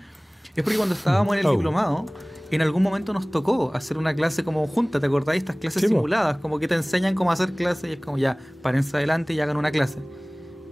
es porque cuando estábamos en el oh. diplomado, en algún momento nos tocó hacer una clase como junta, ¿te acordáis? Estas clases simuladas, como que te enseñan cómo hacer clases y es como ya, párense adelante y hagan una clase.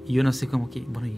Y yo no sé, como que, bueno,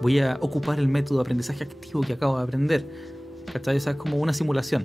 voy a ocupar el método de aprendizaje activo que acabo de aprender. ¿Cachai? Esa es como una simulación.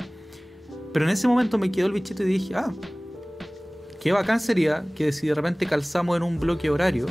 Pero en ese momento me quedó el bichito y dije, ah, qué bacán sería que si de repente calzamos en un bloque horario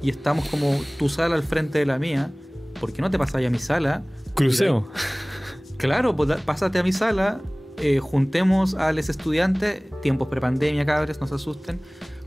y estamos como tu sala al frente de la mía, ¿por qué no te pasáis a mi sala? Cruceo. Claro, pues pásate a mi sala, eh, juntemos a los estudiantes, tiempos prepandemia, cabres, no se asusten.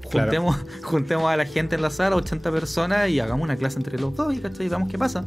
Juntemos, juntemos a la gente en la sala, 80 personas, y hagamos una clase entre los dos y, ¿cachai? y veamos qué pasa.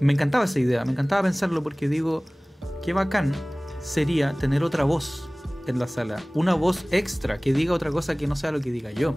Me encantaba esa idea, me encantaba pensarlo porque digo, qué bacán sería tener otra voz en la sala, una voz extra que diga otra cosa que no sea lo que diga yo.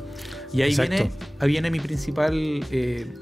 Y ahí, viene, ahí viene mi principal eh,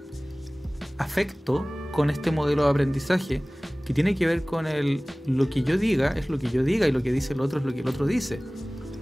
afecto con este modelo de aprendizaje que tiene que ver con el lo que yo diga es lo que yo diga y lo que dice el otro es lo que el otro dice.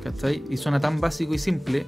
¿Cachai? Y suena tan básico y simple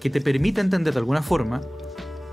que te permite entender de alguna forma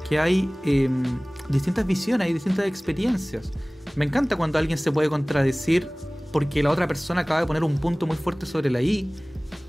que hay em, distintas visiones, hay distintas experiencias. Me encanta cuando alguien se puede contradecir porque la otra persona acaba de poner un punto muy fuerte sobre la I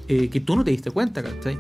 eh, que tú no te diste cuenta, ¿cachai?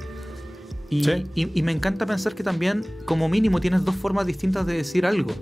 Y, y, me encanta pensar que también, como mínimo, tienes dos formas distintas de decir algo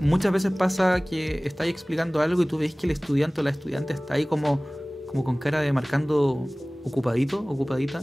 muchas veces pasa que estáis explicando algo y tú veis que el estudiante o la estudiante está ahí como, como con cara de marcando ocupadito, ocupadita.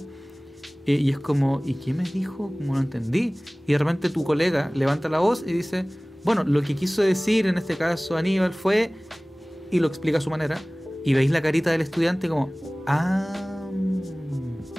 Eh, y es como, ¿y quién me dijo? Como no entendí. Y de repente tu colega levanta la voz y dice, bueno, lo que quiso decir en este caso Aníbal fue, y lo explica a su manera, y veis la carita del estudiante como, ah,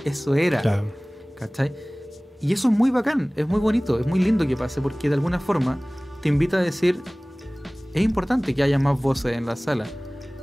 eso era. Claro. ¿Cachai? Y eso es muy bacán, es muy bonito, es muy lindo que pase, porque de alguna forma te invita a decir, es importante que haya más voces en la sala.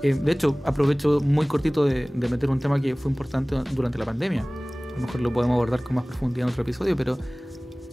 Eh, de hecho, aprovecho muy cortito de, meter un tema que fue importante durante la pandemia. A lo mejor lo podemos abordar con más profundidad en otro episodio, pero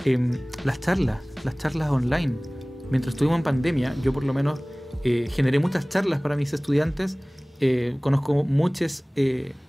em, las charlas, las charlas online. Mientras estuvimos en pandemia, yo por lo menos eh, generé muchas charlas para mis estudiantes. Eh, conozco muchos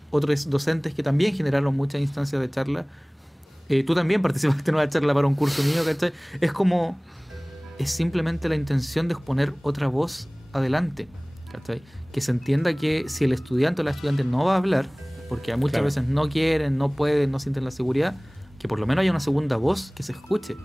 otros docentes que también generaron muchas instancias de charla. tú también participaste en una charla para un curso mío, ¿cachai? Es como es simplemente la intención de exponer otra voz adelante. Que se entienda que si el estudiante o la estudiante no va a hablar, porque muchas veces no quieren, no pueden, no sienten la seguridad, que por lo menos haya una segunda voz que se escuche.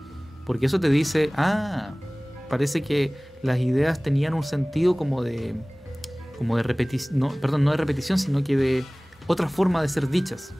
Porque eso te dice, ah, parece que las ideas tenían un sentido como de como de repetición, no, perdón, no de repetición, sino que de otra forma de ser dichas.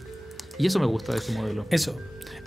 Y eso me gusta de ese modelo. Eso,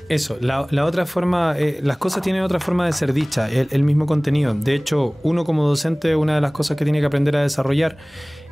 eso, la, otra forma, eh, las cosas tienen otra forma de ser dicha, el, mismo contenido. De hecho, uno como docente, una de las cosas que tiene que aprender a desarrollar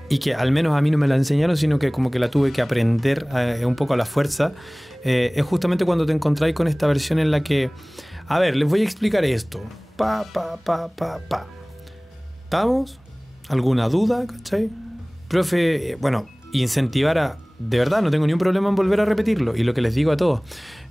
y que al menos a mí no me la enseñaron, sino que como que la tuve que aprender eh, un poco a la fuerza, eh, es justamente cuando te encontráis con esta versión en la que, a ver, les voy a explicar esto. Pa, pa, pa, pa, pa. ¿Estamos? ¿Alguna duda? ¿Cachai? Profe, bueno, incentivar a, de verdad, no tengo ni un problema en volver a repetirlo. Y lo que les digo a todos,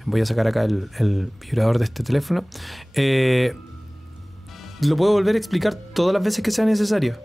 voy a sacar acá el, vibrador de este teléfono, eh, lo puedo volver a explicar todas las veces que sea necesario.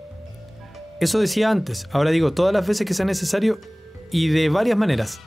Eso decía antes, ahora digo todas las veces que sea necesario y de varias maneras.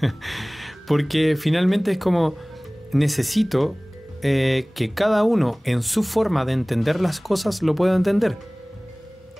Porque finalmente es como necesito eh, que cada uno en su forma de entender las cosas lo pueda entender.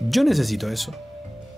Yo necesito eso.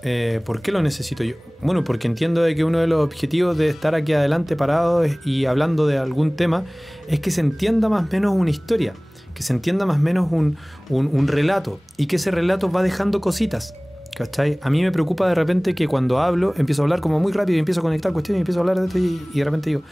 Eh, ¿Por qué lo necesito yo? Bueno, porque entiendo de que uno de los objetivos de estar aquí adelante parado y hablando de algún tema es que se entienda más o menos una historia, que se entienda más o menos un, un relato y que ese relato va dejando cositas. ¿Cachai? A mí me preocupa de repente que cuando hablo empiezo a hablar como muy rápido y empiezo a conectar cuestiones y empiezo a hablar de esto y, de repente digo,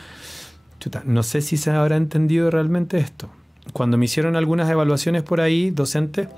chuta, no sé si se habrá entendido realmente esto. Cuando me hicieron algunas evaluaciones por ahí, docentes,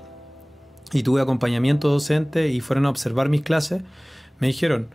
y tuve acompañamiento docente y fueron a observar mis clases, me dijeron,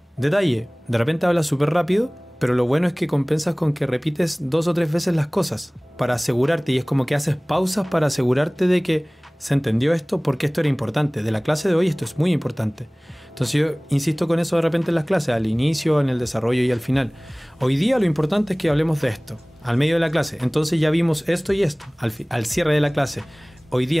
detalle, de repente hablas súper rápido, pero lo bueno es que compensas con que repites dos o tres veces las cosas para asegurarte y es como que haces pausas para asegurarte de que se entendió esto porque esto era importante. De la clase de hoy esto es muy importante. Entonces yo insisto con eso de repente en las clases, al inicio, en el desarrollo y al final. Hoy día lo importante es que hablemos de esto, al medio de la clase. Entonces ya vimos esto y esto, al, al cierre de la clase. Hoy día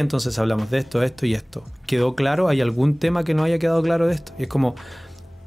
entonces hablamos de esto, esto y esto. ¿Quedó claro? ¿Hay algún tema que no haya quedado claro de esto? Es como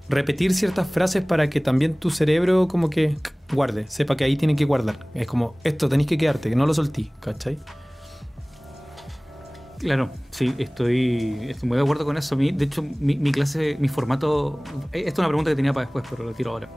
repetir ciertas frases para que también tu cerebro como que guarde, sepa que ahí tiene que guardar. Es como, esto tenéis que quedarte, que no lo soltí, ¿cachai? Claro, sí, estoy, estoy muy de acuerdo con eso. De hecho, mi, clase, mi formato. Eh, esta es una pregunta que tenía para después, pero lo tiro ahora.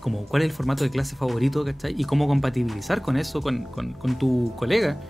Como, ¿cuál es el formato de clase favorito, ¿cachai? Y cómo compatibilizar con eso, con, tu colega.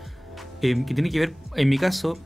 Eh, que tiene que ver, en mi caso,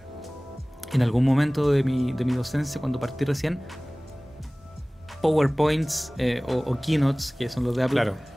en algún momento de mi, de mi docencia, cuando partí recién, PowerPoints eh, o, Keynotes, que son los de Apple. Claro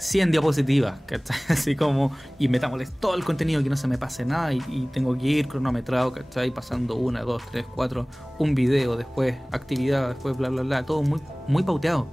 100 diapositivas, ¿cachai? Así como, y metámosles todo el contenido, que no se me pase nada, y, tengo que ir cronometrado, ¿cachai? Pasando una, dos, tres, cuatro, un video, después actividad, después bla, bla, bla, todo muy, muy pauteado,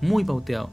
muy pauteado.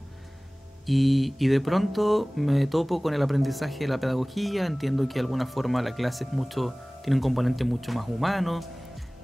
Y, y, de pronto me topo con el aprendizaje de la pedagogía, entiendo que de alguna forma la clase es mucho, tiene un componente mucho más humano,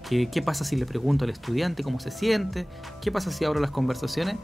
que, qué pasa si le pregunto al estudiante cómo se siente, qué pasa si abro las conversaciones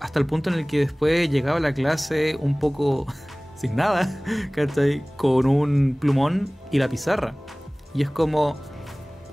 hasta el punto en el que después llegaba a la clase un poco sin nada, ¿cachai? Con un plumón y la pizarra. Y es como,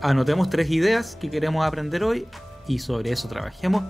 anotemos tres ideas que queremos aprender hoy y sobre eso trabajemos.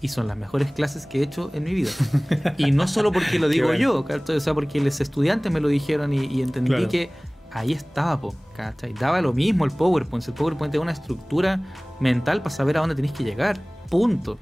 Y son las mejores clases que he hecho en mi vida. y no solo porque lo digo yo, ¿cachai? O sea, porque los estudiantes me lo dijeron y, entendí que ahí estaba, ¿cachai? Daba lo mismo el PowerPoint. El PowerPoint tiene una estructura mental para saber a dónde tenéis que llegar. Punto.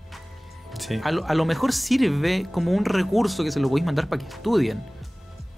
A, lo, mejor sirve como un recurso que se lo podéis mandar para que estudien.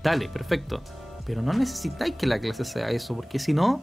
Dale, perfecto. Pero no necesitáis que la clase sea eso, porque si no,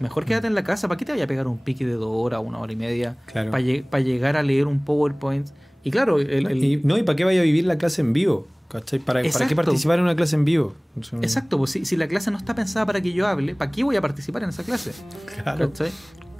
mejor quédate en la casa. ¿Para qué te vaya a pegar un pique de dos horas, una hora y media? Para, llegar a leer un PowerPoint. Y claro, el, no, y, para qué vaya a vivir la clase en vivo? ¿Para, ¿Para, qué participar en una clase en vivo? Exacto, pues si, la clase no está pensada para que yo hable, ¿para qué voy a participar en esa clase? Claro.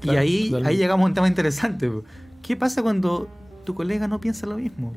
y ahí, ahí llegamos a un tema interesante. Pues. ¿Qué pasa cuando tu colega no piensa lo mismo.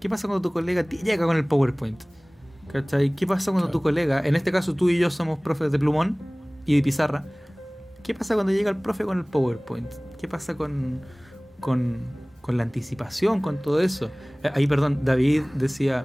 ¿Qué pasa cuando tu colega llega con el PowerPoint? ¿Cachai? ¿Qué pasa cuando tu colega, en este caso tú y yo somos profes de plumón y de pizarra, ¿qué pasa cuando llega el profe con el PowerPoint? ¿Qué pasa con, con, con la anticipación, con todo eso? Eh, ahí, perdón, David decía,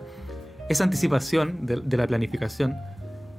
esa anticipación de, la planificación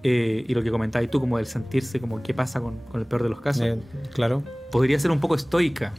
eh, y lo que comentabas tú, como del sentirse como qué pasa con, con el peor de los casos. Eh, claro. Podría ser un poco estoica,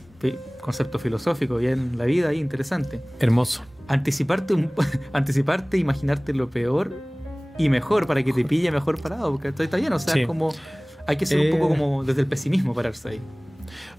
concepto filosófico y en la vida ahí interesante. Hermoso. Anticiparte, un, anticiparte, imaginarte lo peor y mejor para que te pille mejor parado, porque está bien, o sea, como hay que ser un poco eh. como desde el pesimismo pararse ahí.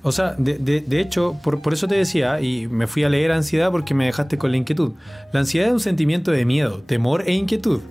O sea, de, de, hecho, por, por, eso te decía, y me fui a leer ansiedad porque me dejaste con la inquietud. La ansiedad es un sentimiento de miedo, temor e inquietud.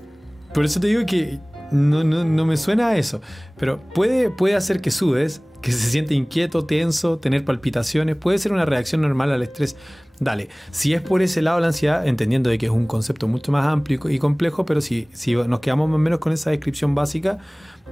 Por eso te digo que no, no, no me suena a eso. Pero puede, puede hacer que sudes, que se siente inquieto, tenso, tener palpitaciones, puede ser una reacción normal al estrés. Dale, si es por ese lado la ansiedad, entendiendo de que es un concepto mucho más amplio y complejo, pero si, si nos quedamos más o menos con esa descripción básica,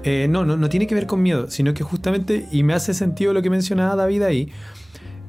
eh, no, no, no tiene que ver con miedo, sino que justamente, y me hace sentido lo que mencionaba David ahí,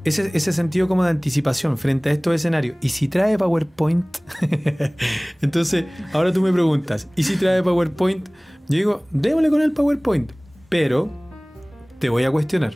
ese, ese sentido como de anticipación frente a estos escenarios. ¿Y si trae PowerPoint? Entonces, ahora tú me preguntas, ¿y si trae PowerPoint? Yo digo, démosle con el PowerPoint, pero te voy a cuestionar.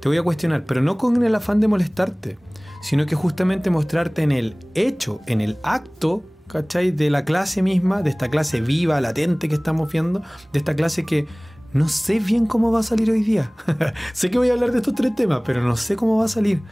Te voy a cuestionar, pero no con el afán de molestarte, sino que justamente mostrarte en el hecho, en el acto, ¿cachai? De la clase misma, de esta clase viva, latente que estamos viendo, de esta clase que no sé bien cómo va a salir hoy día. sé que voy a hablar de estos tres temas, pero no sé cómo va a salir.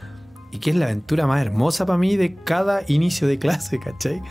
Y que es la aventura más hermosa para mí de cada inicio de clase, ¿cachai?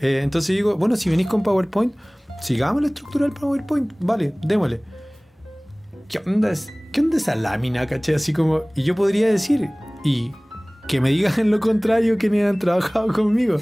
Eh, entonces digo, bueno, si venís con PowerPoint, sigamos la estructura del PowerPoint, vale, démosle. ¿Qué onda, es, ¿Qué onda esa lámina, cachai? Así como, y yo podría decir, y que me digan lo contrario que me han trabajado conmigo.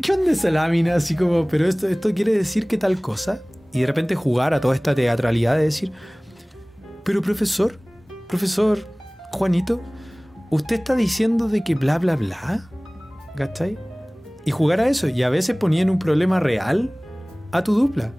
¿Qué onda esa lámina? Así como, pero esto, esto quiere decir que tal cosa. Y de repente jugar a toda esta teatralidad de decir, pero profesor, profesor Juanito, usted está diciendo de que bla, bla, bla. ¿Cachai? Y jugar a eso. Y a veces ponían un problema real a tu dupla.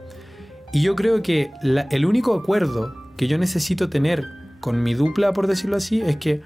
Y yo creo que el único acuerdo que yo necesito tener con mi dupla, por decirlo así, es que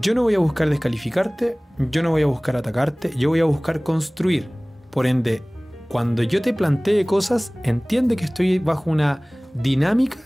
yo no voy a buscar descalificarte, yo no voy a buscar atacarte, yo voy a buscar construir. Por ende, cuando yo te plantee cosas, entiende que estoy bajo una dinámica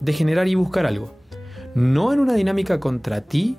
de generar y buscar algo. No en una dinámica contra ti,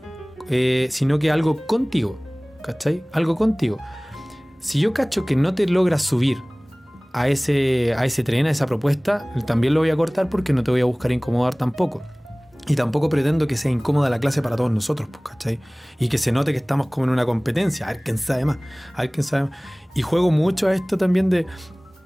eh, sino que algo contigo. ¿Cachai? Algo contigo. Si yo cacho que no te logras subir a ese, a ese tren, a esa propuesta, también lo voy a cortar porque no te voy a buscar incomodar tampoco. Y tampoco pretendo que sea incómoda la clase para todos nosotros, pues, ¿cachai? Y que se note que estamos como en una competencia, a ver quién sabe más, a ver quién sabe más. Y juego mucho a esto también de,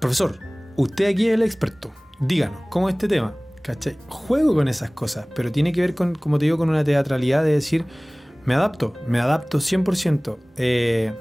profesor, usted aquí es el experto, díganos, ¿cómo es este tema? ¿Cachai? Juego con esas cosas, pero tiene que ver con, como te digo, con una teatralidad de decir, me adapto, me adapto 100%. Eh,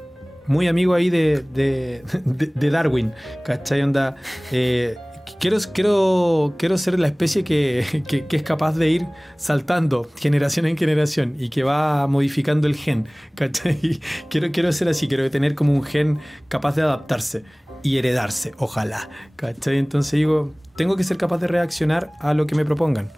muy amigo ahí de, de, Darwin, ¿cachai? Onda, eh, quiero, quiero, quiero ser la especie que, es capaz de ir saltando generación en generación y que va modificando el gen. ¿cachai? Quiero, quiero ser así, quiero tener como un gen capaz de adaptarse y heredarse, ojalá. ¿cachai? Entonces digo, tengo que ser capaz de reaccionar a lo que me propongan.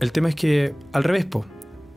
El tema es que, al revés, po,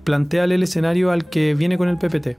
planteale el escenario al que viene con el PPT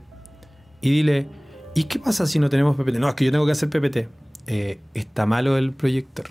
y dile, ¿y qué pasa si no tenemos PPT? No, es que yo tengo que hacer PPT. Eh, está malo el proyector.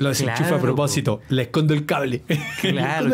Lo desenchufa a propósito. Le escondo el cable. Claro.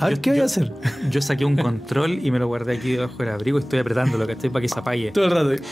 a ver, ¿qué voy a hacer? Yo saqué un control y me lo guardé aquí debajo del abrigo y estoy apretándolo, ¿cachai? Para que se apague. Todo el rato.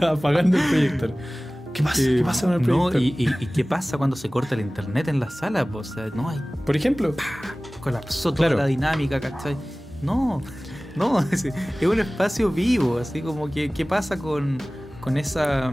Apagando el proyector. ¿Qué pasa? ¿Qué eh, pasa con el proyector? No, y, qué pasa cuando se corta el internet en la sala? Pues, o sea, no hay. Por ejemplo. colapsó toda la dinámica, ¿cachai? No. No, es, un espacio vivo, así como que qué pasa con, con esa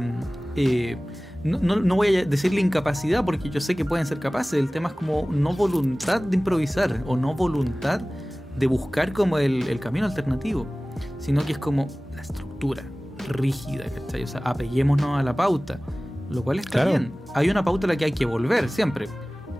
eh, no, no, voy a decirle incapacidad porque yo sé que pueden ser capaces. El tema es como no voluntad de improvisar o no voluntad de buscar como el, camino alternativo, sino que es como la estructura rígida, ¿cachai? O sea, apeguémonos a la pauta, lo cual está bien. Hay una pauta a la que hay que volver siempre,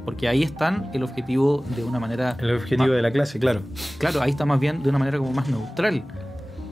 porque ahí están el objetivo de una manera... El objetivo de la clase, claro. Claro, ahí está más bien de una manera como más neutral.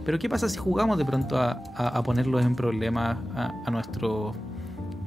Pero ¿qué pasa si jugamos de pronto a, a, ponerlos en problemas a, a nuestros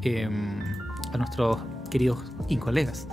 Em, a nuestros queridos y colegas.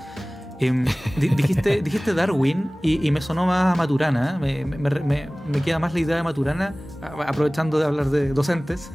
Em, dijiste, dijiste Darwin y, me sonó más a Maturana. ¿eh? Me, queda más la idea de Maturana, aprovechando de hablar de docentes.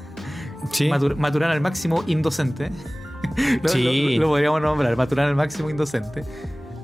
Maturana al máximo indocente. lo, sí. lo, podríamos nombrar, Maturana al máximo indocente.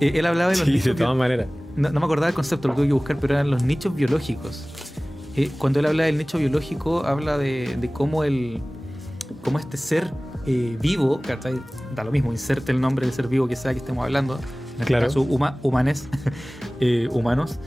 Eh, él hablaba de los nichos. De todas maneras. No, me acordaba el concepto, lo tuve que buscar, pero eran los nichos biológicos. Eh, cuando él habla del nicho biológico, habla de, de cómo, el, cómo este ser eh, vivo, da lo mismo, inserte el nombre del ser vivo que sea que estemos hablando, en este caso humanes, eh, humanos,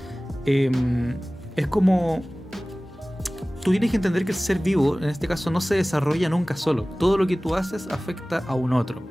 em, es como tú tienes que entender que el ser vivo, en este caso, no se desarrolla nunca solo. Todo lo que tú haces afecta a un otro.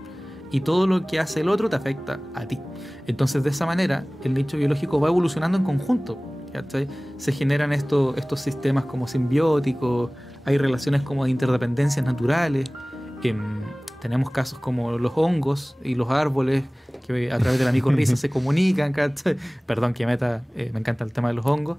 Y todo lo que hace el otro te afecta a ti. Entonces, de esa manera, el nicho biológico va evolucionando en conjunto. Se generan estos, estos sistemas como simbióticos, hay relaciones como de interdependencias naturales tenemos casos como los hongos y los árboles que a través de la micorriza se comunican. Perdón que meta, eh, me encanta el tema de los hongos.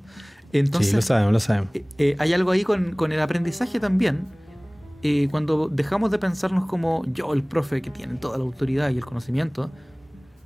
Entonces, sí, lo sabemos, lo sabemos. Eh, eh, hay algo ahí con, con el aprendizaje también. cuando dejamos de pensarnos como yo, el profe que tiene toda la autoridad y el conocimiento,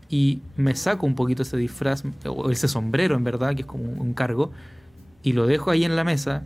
y me saco un poquito ese disfraz, o ese sombrero en verdad, que es como un cargo, y lo dejo ahí en la mesa,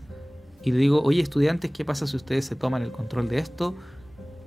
y le digo, oye estudiantes, ¿qué pasa si ustedes se toman el control de esto?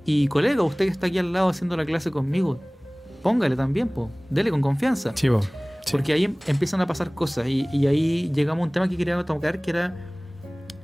Y colega, usted que está aquí al lado haciendo la clase conmigo, póngale también, po. dele con confianza. Sí, Porque ahí em- empiezan a pasar cosas y, y ahí llegamos a un tema que quería tocar que era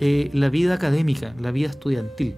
eh, la vida académica, la vida estudiantil.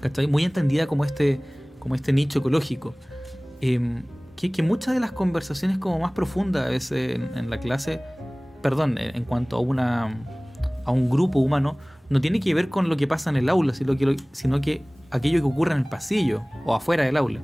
¿Cachai? Muy entendida como este, como este nicho ecológico. Em, que, que muchas de las conversaciones como más profundas a veces en, en la clase, perdón, en, en cuanto a una a un grupo humano, no tiene que ver con lo que pasa en el aula, sino que, lo- sino que aquello que ocurre en el pasillo o afuera del aula.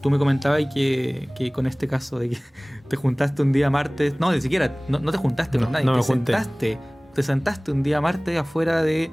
Tú me comentabas que, que con este caso de que te juntaste un día martes, no, ni siquiera, no, no te juntaste No, con nadie, no te sentaste, te sentaste un día martes afuera de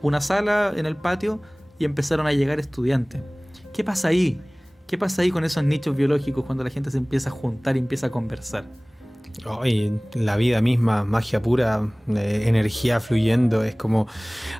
una sala en el patio y empezaron a llegar estudiantes. ¿Qué pasa ahí? ¿Qué pasa ahí con esos nichos biológicos cuando la gente se empieza a juntar y empieza a conversar? Ay, la vida misma, magia pura, eh, energía fluyendo, es como,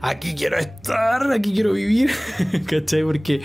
aquí quiero estar, aquí quiero vivir, ¿cachai? Porque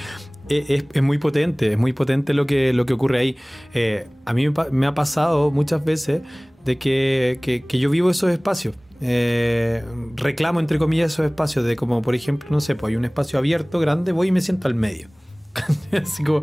eh, es, es muy potente, es muy potente lo que, lo que ocurre ahí. Eh, a mí me, ha pasado muchas veces de que, que- que yo vivo esos espacios. Eh, reclamo entre comillas esos espacios de como por ejemplo no sé pues hay un espacio abierto grande voy y me siento al medio así como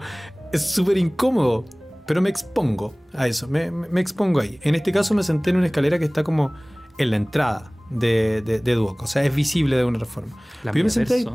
es súper incómodo pero me expongo a eso, me, expongo ahí. En este caso me senté en una escalera que está como en la entrada de, de, de Duoc, o sea, es visible de alguna forma. La yo me senté ahí.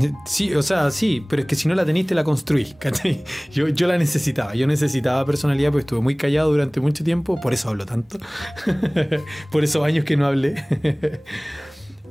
Sí, o sea, sí, pero es que si no la tenís, te la construís, ¿cachai? Yo, yo la necesitaba, yo necesitaba personalidad porque estuve muy callado durante mucho tiempo, por eso hablo tanto, por esos años que no hablé.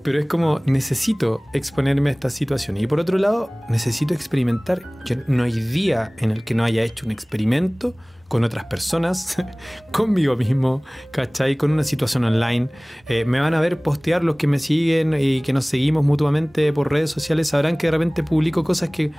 Pero es como, necesito exponerme a esta situación. Y por otro lado, necesito experimentar. Yo, no hay día en el que no haya hecho un experimento con otras personas, conmigo mismo, ¿cachai? Con una situación online. Eh, me van a ver postear los que me siguen y que nos seguimos mutuamente por redes sociales. Sabrán que de repente publico cosas que...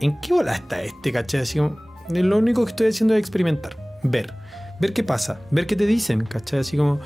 ¿En qué bola está este, cachai? Así como, lo único que estoy haciendo es experimentar, ver. Ver qué pasa, ver qué te dicen, ¿cachai? Así como...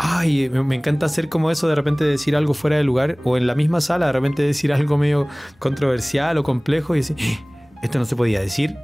Ay, me encanta hacer como eso de repente decir algo fuera de lugar o en la misma sala de repente decir algo medio controversial o complejo y decir, "Ah, esto no se podía decir,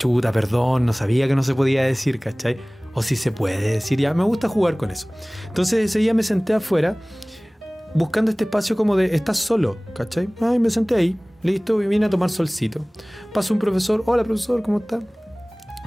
chuta, perdón, no sabía que no se podía decir, ¿cachai? O si se puede decir, ya, me gusta jugar con eso. Entonces ese día me senté afuera buscando este espacio como de, estás solo, ¿cachai? Ay, me senté ahí, listo, vine a tomar solcito. Pasó un profesor, hola profesor, ¿cómo está?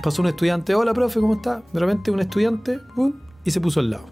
Pasó un estudiante, hola profe, ¿cómo está? De repente un estudiante, y se puso al lado.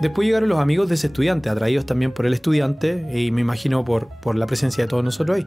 Después llegaron los amigos de ese estudiante, atraídos también por el estudiante y me imagino por, por la presencia de todos nosotros ahí.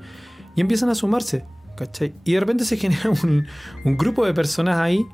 Y empiezan a sumarse, Y de repente se genera un, un grupo de personas ahí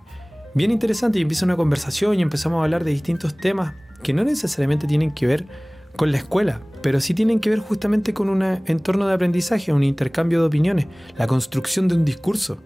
bien interesante y empieza una conversación y empezamos a hablar de distintos temas que no necesariamente tienen que ver con la escuela, pero sí tienen que ver justamente con un entorno de aprendizaje, un intercambio de opiniones, la construcción de un discurso,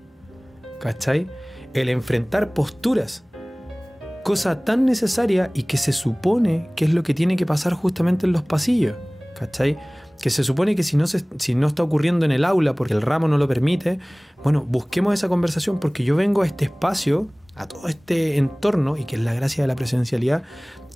¿cachai? El enfrentar posturas cosa tan necesaria y que se supone que es lo que tiene que pasar justamente en los pasillos, ¿cachai? Que se supone que si no, se- si no está ocurriendo en el aula porque el ramo no lo permite, bueno, busquemos esa conversación porque yo vengo a este espacio, a todo este entorno, y que es la gracia de la presencialidad,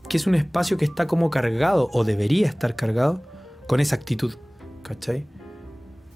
que es un espacio que está como cargado, o debería estar cargado, con esa actitud, ¿cachai?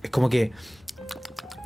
Es como que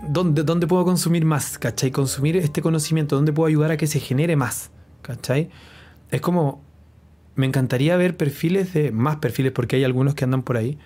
¿dónde, dónde puedo consumir más? ¿Cachai? Consumir este conocimiento, ¿dónde puedo ayudar a que se genere más? ¿Cachai? Es como, me encantaría ver perfiles de, más perfiles, porque hay algunos que andan por ahí,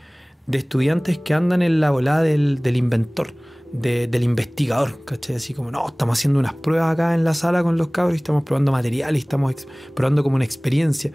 de estudiantes que andan en la volada del, del inventor, de- del investigador, ¿cachai? Así como, no, estamos haciendo unas pruebas acá en la sala con los cabros y estamos probando material y estamos probando como una experiencia.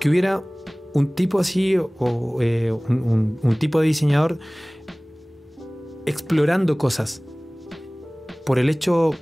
Que hubiera un tipo así o eh, un, un- un tipo de diseñador explorando cosas por el hecho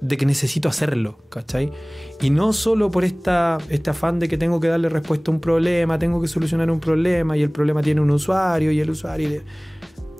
de que necesito hacerlo, ¿cachai? Y no solo por esta, este afán de que tengo que darle respuesta a un problema, tengo que solucionar un problema y el problema tiene un usuario y el usuario... de-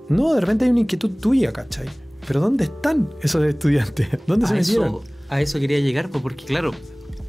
No, de repente hay una inquietud tuya, ¿cachai? Pero ¿dónde están esos estudiantes? ¿Dónde se a metieron? eso, a eso quería llegar, porque claro,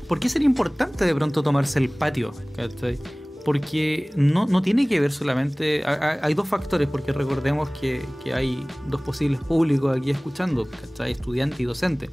¿por qué sería importante de pronto tomarse el patio? ¿cachai? Porque no, no tiene que ver solamente. ha- ha- Hay dos factores, porque recordemos que, que hay dos posibles públicos aquí escuchando, ¿cachai? Estudiante y docente.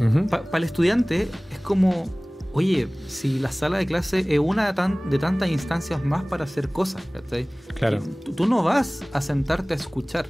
Ujú. Para el estudiante es como, oye, si la sala de clase es una de, tan- de tantas instancias más para hacer cosas, ¿cachai? Claro. Tú, tú no vas a sentarte a escuchar,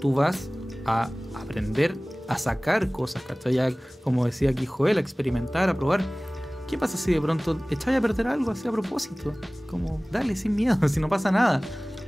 tú vas a aprender a sacar cosas, ¿cachai? Ya, como decía aquí Joel, a experimentar, a probar. ¿Qué pasa si de pronto echáis a perder algo así a propósito? Como, dale, sin miedo, si no pasa nada.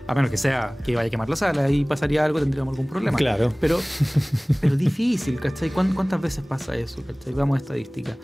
A menos que sea que vaya a quemar la sala y pasaría algo, tendríamos algún problema. Claro. Pero, pero difícil, ¿cachai? ¿Cuán- ¿Cuántas veces pasa eso? ¿cachai? Vamos a estadística.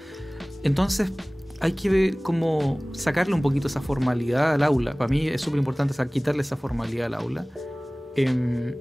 entonces hay que ver cómo sacarle un poquito esa formalidad al aula. Para mí es súper importante quitarle esa formalidad al aula. Em,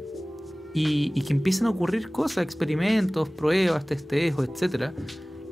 y, que empiecen a ocurrir cosas, experimentos, pruebas, testejos, etc.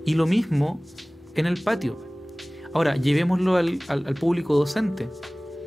Y lo mismo en el patio. Ahora, llevémoslo al, público docente.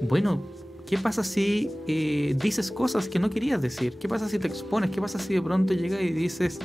Bueno, ¿qué pasa si eh, dices cosas que no querías decir? ¿Qué pasa si te expones? ¿Qué pasa si de pronto llegas y dices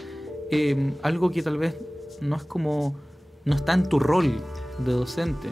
em, algo que tal vez no es como no está en tu rol de docente.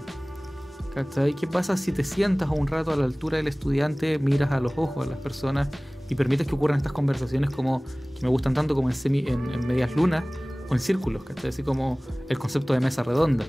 ¿Cachai? ¿Qué pasa si te sientas un rato a la altura del estudiante, miras a los ojos a las personas y permites que ocurran estas conversaciones como que me gustan tanto como en, en, medias lunas o en círculos, ¿cachai? Así como el concepto de mesa redonda.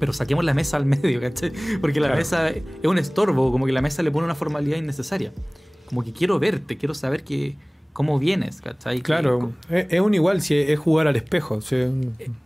Pero saquemos la mesa al medio, ¿cachai? Porque la mesa es un estorbo, como que la mesa le pone una formalidad innecesaria. Como que quiero verte, quiero saber que, cómo vienes, ¿cachai? Claro, es, un igual si es jugar al espejo.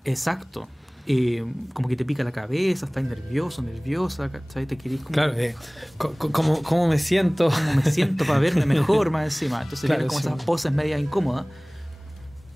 Exacto. Eh, como que te pica la cabeza, estás nervioso, nerviosa, ¿cachai? Te querís como... Claro, eh, ¿cómo, me siento? ¿Cómo me siento para verme mejor más encima? Entonces claro, como esas poses media incómodas.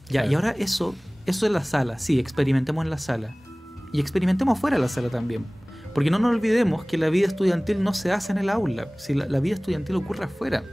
Ya, y ahora eso, eso es la sala, sí, experimentemos en la sala. Y experimentemos fuera de la sala también. Porque no nos olvidemos que la vida estudiantil no se hace en el aula, si la vida estudiantil ocurre afuera.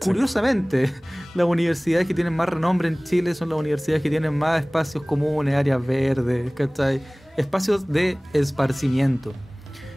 Curiosamente, las universidades que tienen más renombre en Chile son las universidades que tienen más espacios comunes, áreas verdes, ¿cachai? Espacios de esparcimiento.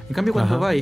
En cambio, cuando vas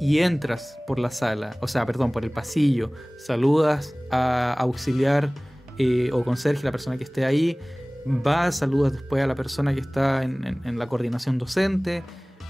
y entras por la sala, o sea, perdón, por el pasillo, saludas a auxiliar eh, o conserje, la persona que esté ahí, vas, saludas después a la persona que está en, la coordinación docente,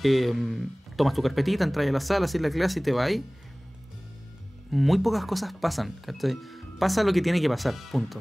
em, tomas tu carpetita, entras a la sala, haces la clase y te vas ahí muy pocas cosas pasan. Pasa lo que tiene que pasar, punto.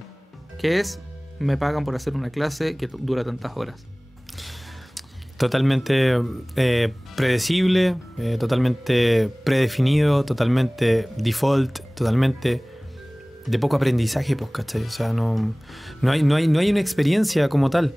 Que es, me pagan por hacer una clase que dura tantas horas. Totalmente eh, predecible, eh, totalmente predefinido, totalmente default, totalmente de poco aprendizaje, pues, ¿cachai? O sea, no, no, hay, no, hay, no hay una experiencia como tal.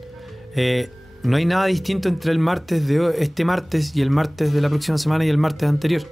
Eh, no hay nada distinto entre el martes de este martes y el martes de la próxima semana y el martes anterior.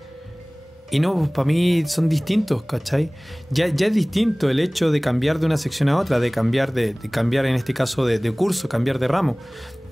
Y no, pues para mí son distintos, ¿cachai? Ya, ya es distinto el hecho de cambiar de una sección a otra, de cambiar, de, cambiar en este caso de, curso, cambiar de ramo.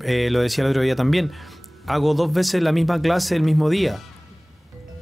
Eh, lo decía el otro día también. Hago dos veces la misma clase el mismo día.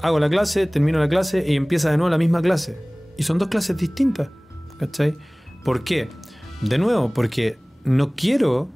Hago la clase, termino la clase y empieza de nuevo la misma clase. Y son dos clases distintas, ¿cachai? ¿Por qué? De nuevo, porque no quiero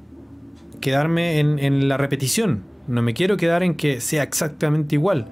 quedarme en, la repetición. No me quiero quedar en que sea exactamente igual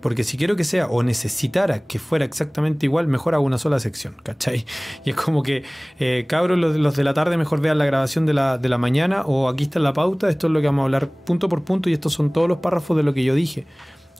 porque si quiero que sea o necesitara que fuera exactamente igual, mejor hago una sola sección, ¿cachai? Y es como que, eh, cabros, los, de la tarde mejor vean la grabación de la, de la mañana o aquí está la pauta, esto es lo que vamos a hablar punto por punto y estos son todos los párrafos de lo que yo dije.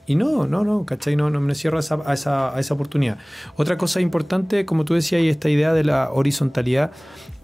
Y no, no, no, ¿cachai? No, no me cierro a esa, a oportunidad. Otra cosa importante, como tú decías, y esta idea de la horizontalidad,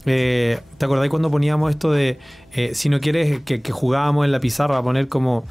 eh, ¿te acordáis cuando poníamos esto de, eh, si no quieres que, que jugábamos en la pizarra a poner como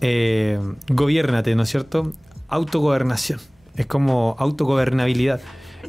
eh, ¿no es cierto? Autogobernación. Es como autogobernabilidad.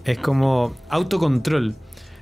Es como autocontrol.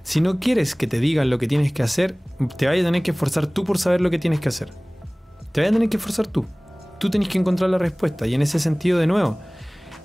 Si no quieres que te digan lo que tienes que hacer, te vayas a tener que esforzar tú por saber lo que tienes que hacer. Te vayas a tener que esforzar tú. Tú tenés que encontrar la respuesta. Y en ese sentido, de nuevo,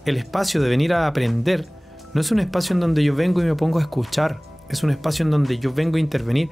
el espacio de venir a aprender no es un espacio en donde yo vengo y me pongo a escuchar. Es un espacio en donde yo vengo a intervenir.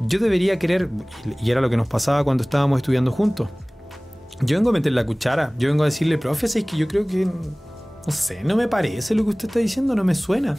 Yo debería querer, y era lo que nos pasaba cuando estábamos estudiando juntos, yo vengo a meter la cuchara. Yo vengo a decirle, profe, es que yo creo que. No sé, no me parece lo que usted está diciendo, no me suena.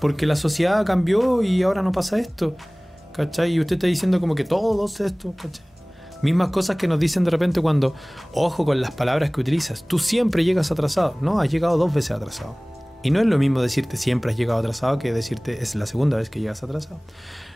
Porque la sociedad cambió y ahora no pasa esto. ¿Cachai? Y usted está diciendo como que todos esto, ¿cachai? Mismas cosas que nos dicen de repente cuando, ojo con las palabras que utilizas. Tú siempre llegas atrasado. No, has llegado dos veces atrasado. Y no es lo mismo decirte siempre has llegado atrasado que decirte es la segunda vez que llegas atrasado.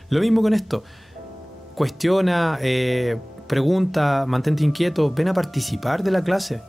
Lo mismo con esto. Cuestiona, eh, pregunta, mantente inquieto, ven a participar de la clase.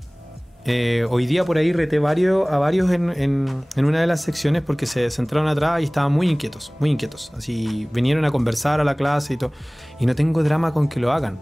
Eh, hoy día por ahí reté varios, a varios en, una de las secciones porque se sentaron atrás y estaban muy inquietos, muy inquietos. Así vinieron a conversar a la clase y todo. Y no tengo drama con que lo hagan.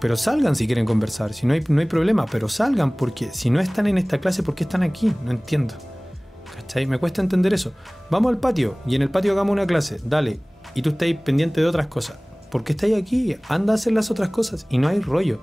Pero salgan si quieren conversar, si no hay, no hay problema, pero salgan porque si no están en esta clase, ¿por qué están aquí? No entiendo. ¿Cachai? Me cuesta entender eso. Vamos al patio y en el patio hagamos una clase, dale. Y tú estás pendiente de otras cosas. ¿Por qué estáis aquí? Anda a hacer las otras cosas y no hay rollo.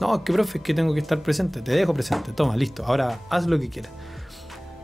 No, que profe, es que tengo que estar presente. Te dejo presente. Toma, listo. Ahora haz lo que quieras.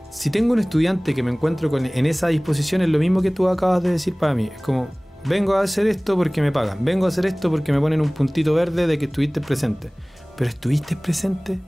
Si tengo un estudiante que me encuentro con, en esa disposición, es lo mismo que tú acabas de decir para mí. Es como, Vengo a hacer esto porque me pagan. Vengo a hacer esto porque me ponen un puntito verde de que estuviste presente. Pero ¿estuviste presente?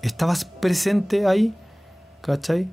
¿Estabas presente ahí? ¿Cachai?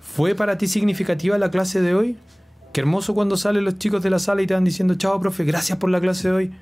¿Fue para ti significativa la clase de hoy? Qué hermoso cuando salen los chicos de la sala y te van diciendo, chao, profe, gracias por la clase de hoy.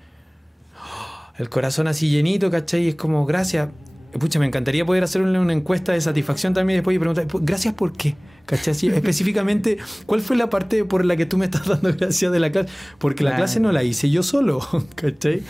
El corazón así llenito, ¿cachai? Es como, gracias. Pucha, me encantaría poder hacerle una encuesta de satisfacción también después y preguntar, gracias por qué. ¿Cachai? específicamente, ¿cuál fue la parte por la que tú me estás dando gracias de la clase? Porque la clase no la hice yo solo, ¿cachai?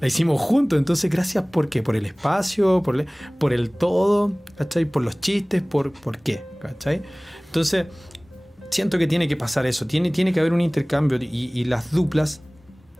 La hicimos juntos, entonces gracias por qué, por el espacio, por, por el todo, ¿cachai? Por los chistes, por, por qué, ¿cachai? Entonces, siento que tiene que pasar eso, tiene, tiene que haber un intercambio y, las duplas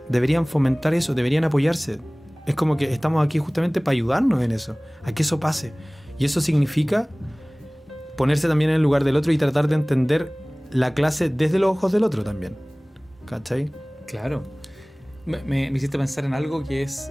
deberían fomentar eso, deberían apoyarse. Es como que estamos aquí justamente para ayudarnos en eso, a que eso pase. Y eso significa ponerse también en el lugar del otro y tratar de entender la clase desde los ojos del otro también. ¿Cachai? Claro. Me, me, hiciste pensar en algo que es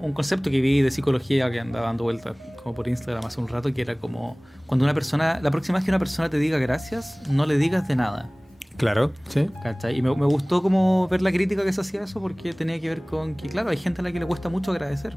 un concepto que vi de psicología que andaba dando vueltas como por Instagram hace un rato, que era como cuando una persona, la próxima vez que una persona te diga gracias, no le digas de nada. Claro, sí. ¿Cachai? Y me, me, gustó como ver la crítica que se hacía eso porque tenía que ver con que, claro, hay gente a la que le cuesta mucho agradecer.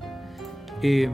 Eh,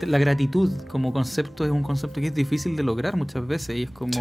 la gratitud como concepto es un concepto que es difícil de lograr muchas veces y es como,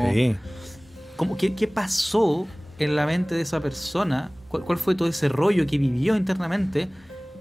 como ¿qué, ¿qué, pasó en la mente de esa persona? ¿Cuál, fue todo ese rollo que vivió internamente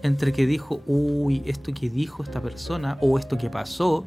entre que dijo, uy, esto que dijo esta persona o esto que pasó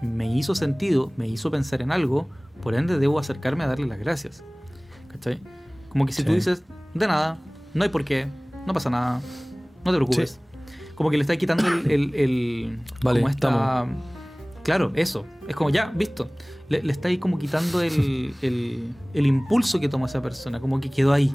me hizo sentido, me hizo pensar en algo, por ende debo acercarme a darle las gracias. ¿Cachai? Como que si tú dices, de nada, no hay por qué, no pasa nada, no te preocupes como que le está quitando el. el, vale, como esta, Claro, eso. Es como ya, visto. Le, está ahí como quitando el, el, impulso que tomó esa persona, como que quedó ahí.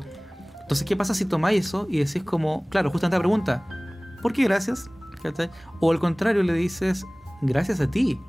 Entonces, ¿qué pasa si tomáis eso y decís como, claro, justamente la pregunta, ¿por qué gracias? O al contrario, le dices, gracias a ti.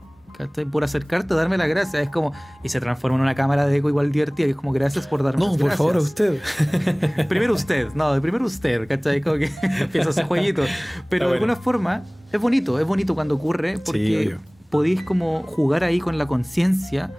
Por acercarte darme la gracia. Es como. Y se transforma en una cámara de eco igual divertida. Y es como, gracias por darme No, por favor, usted. primero usted. No, primero usted, ¿cachai? Como que empieza ese jueguito. Pero de alguna forma, es bonito. Es bonito cuando ocurre porque podéis como jugar ahí con la conciencia,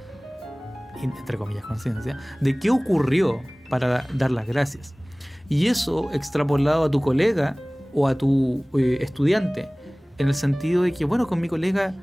entre comillas, conciencia, de qué ocurrió para dar las gracias. Y eso extrapolado a tu colega o a tu eh, estudiante, en el sentido de que, bueno, con mi colega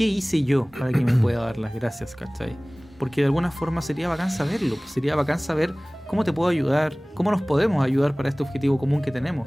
¿qué hice yo para que me pueda dar las gracias, ¿cachai? Porque de alguna forma sería bacán saberlo, pues, sería bacán saber cómo te puedo ayudar, cómo nos podemos ayudar para este objetivo común que tenemos.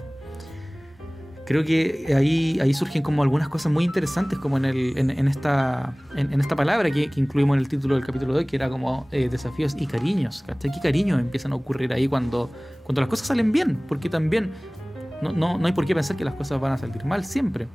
Creo que ahí, ahí surgen como algunas cosas muy interesantes, como en, el, en, esta, en, esta palabra que, incluimos en el título del capítulo de hoy, que era como eh, desafíos y cariños. ¿cachai? ¿Qué cariños empiezan a ocurrir ahí cuando, cuando las cosas salen bien? Porque también no, no, no hay por qué pensar que las cosas van a salir mal siempre.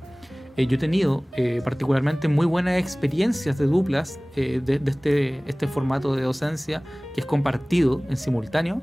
Eh, yo he tenido eh, particularmente muy buenas experiencias de duplas eh, de, este, este formato de docencia que es compartido en simultáneo.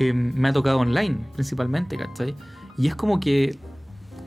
me ha tocado online principalmente, ¿cachai? Y es como que,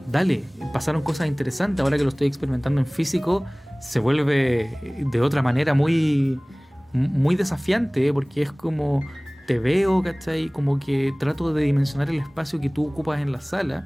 dale, pasaron cosas interesantes. Ahora que lo estoy experimentando en físico, se vuelve de otra manera muy, muy desafiante, porque es como te veo, ¿cachai? Como que trato de dimensionar el espacio que tú ocupas en la sala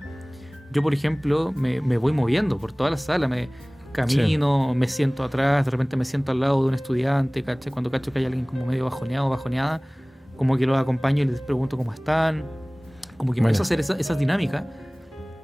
yo, por ejemplo, me, voy moviendo por toda la sala, me camino, me siento atrás, de repente me siento al lado de un estudiante, ¿caché? Cuando cacho que hay alguien como medio bajoneado, bajoneada, como que los acompaño y les pregunto cómo están, como que me empiezo a hacer esas dinámicas.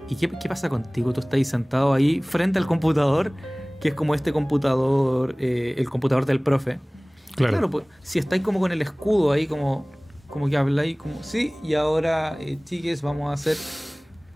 ¿Y qué, pasa contigo? Tú estás sentado ahí frente al computador, que es como este computador, eh, el computador del profe. Claro. pues si estáis como con el escudo ahí, como, como que habláis, como, sí, y ahora, eh, chiques, vamos a hacer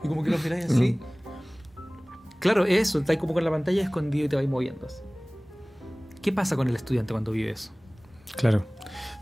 y como que lo miráis así. Claro, eso, estáis como con la pantalla escondido y te vais moviendo. ¿Qué pasa con el estudiante cuando vive eso? Claro.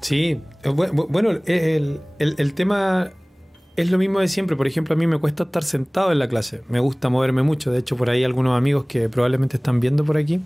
Sí, eh, bueno, el, el, tema es lo mismo de siempre. Por ejemplo, a mí me cuesta estar sentado en la clase. Me gusta moverme mucho. De hecho, por ahí algunos amigos que probablemente están viendo por aquí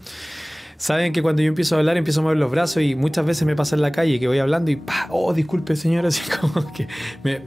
saben que cuando yo empiezo a hablar empiezo a mover los brazos y muchas veces me pasa en la calle que voy hablando y ¡pah! oh disculpe señora así como que me,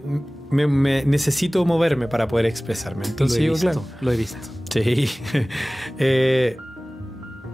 necesito moverme para poder expresarme. Entonces lo he visto, lo he visto. Sí. Eh,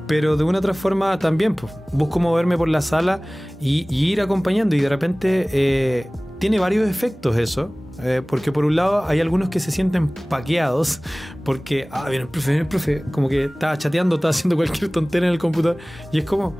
pero de una otra forma también pues, busco moverme por la sala y, ir acompañando. Y de repente eh, tiene varios efectos eso eh, porque por un lado hay algunos que se sienten paqueados porque, ah, viene el profe, viene el profe, como que está chateando, está haciendo cualquier tontera en el computador. Y es como,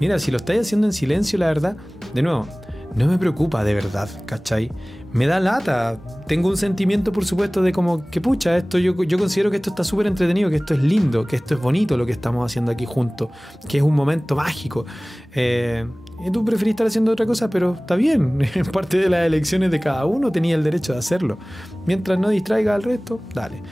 mira, si lo estáis haciendo en silencio, la verdad, de nuevo, no me preocupa de verdad, ¿cachai? Me da lata. Tengo un sentimiento, por supuesto, de como que pucha, esto yo, yo considero que esto está súper entretenido, que esto es lindo, que esto es bonito lo que estamos haciendo aquí juntos, que es un momento mágico. Eh, y tú preferís estar haciendo otra cosa, pero está bien. En parte de las elecciones de cada uno tenía el derecho de hacerlo. Mientras no distraiga al resto, dale.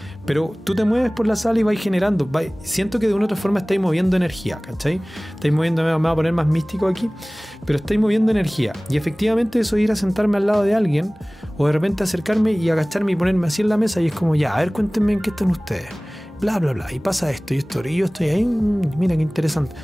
Pero tú te mueves por la sala y vais generando. siento que de una otra forma estáis moviendo energía, ¿cachai? Estáis moviendo, me voy a poner más místico aquí, pero estáis moviendo energía. Y efectivamente eso ir a sentarme al lado de alguien, o de repente acercarme y agacharme y ponerme así en la mesa y es como, ya, a ver, cuéntenme en qué están ustedes. Bla, bla, bla. Y pasa esto y esto. Y yo estoy ahí, mm, mira qué interesante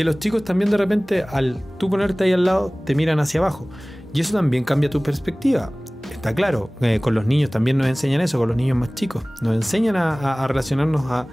que los chicos también de repente, al tú ponerte ahí al lado, te miran hacia abajo. Y eso también cambia tu perspectiva. Está claro, eh, con los niños también nos enseñan eso, con los niños más chicos. Nos enseñan a, relacionarnos a...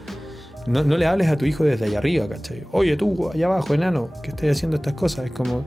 No, le hables a tu hijo desde allá arriba, ¿cachai? Oye, tú, allá abajo, enano, que estás haciendo estas cosas. Es como,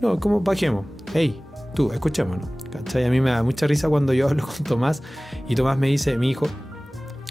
no, como bajemos. Hey, tú, escuchémonos. ¿cachai? A mí me da mucha risa cuando yo hablo con Tomás y Tomás me dice, mi hijo,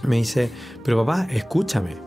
me dice, pero papá, escúchame.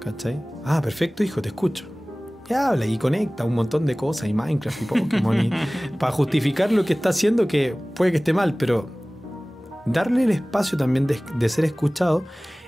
¿cachai? Ah, perfecto, hijo, te escucho habla y conecta un montón de cosas y Minecraft y Pokémon para justificar lo que está haciendo que puede que esté mal, pero darle el espacio también de, ser escuchado,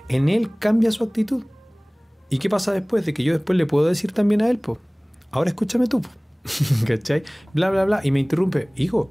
en él cambia su actitud. ¿Y qué pasa después? De que yo después le puedo decir también a él, pues, ahora escúchame tú, ¿cachai? Bla, bla, bla, y me interrumpe, hijo,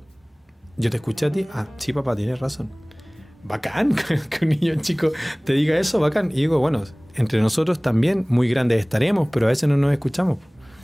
yo te escuché a ti, ah, sí papá, tienes razón. Bacán que un niño chico te diga eso, bacán. Y digo, bueno, entre nosotros también muy grandes estaremos, pero a veces no nos escuchamos.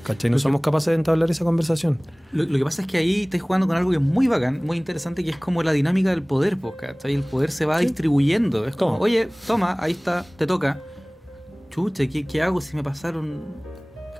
¿Cachai? No somos capaces de entablar esa conversación. Lo, que pasa es que ahí estáis jugando con algo que es muy bacán, muy interesante, que es como la dinámica del poder, ¿cachai? El poder se va distribuyendo. Es como, oye, toma, ahí está, te toca. Chucha, ¿qué, ¿qué hago si me pasaron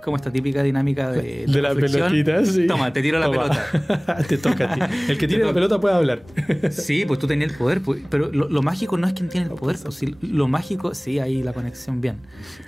como esta típica dinámica de, de la pelotita, sí. Toma, te tiro la pelota. te toca a ti. El que tiene la pelota puede hablar. sí, pues tú tenías el poder. Pues, pero lo, mágico no es quien tiene el poder. Pues, lo mágico, sí, ahí la conexión bien.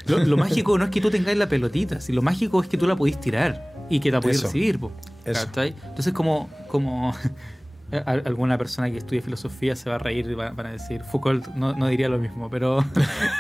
Lo, mágico no es que tú tengas la pelotita. Si lo mágico es que tú la podís tirar y que la podís recibir. Pues, Entonces, como, como alguna persona que estudie filosofía se va a reír y van a decir, Foucault no, diría lo mismo, pero...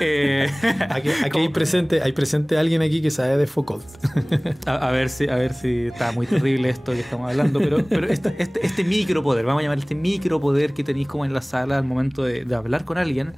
Eh, aquí, hay, presente, hay presente alguien aquí que sabe de Foucault. a, ver si, a ver si está muy terrible esto que estamos hablando, pero, pero este, este, este micropoder, vamos a llamar este micropoder que tenéis como en la sala al momento de, hablar con alguien,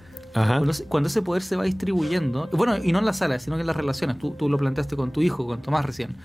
Cuando, ese poder se va distribuyendo, bueno, y no en la sala, sino que en las relaciones, tú, tú lo planteaste con tu hijo, con Tomás recién.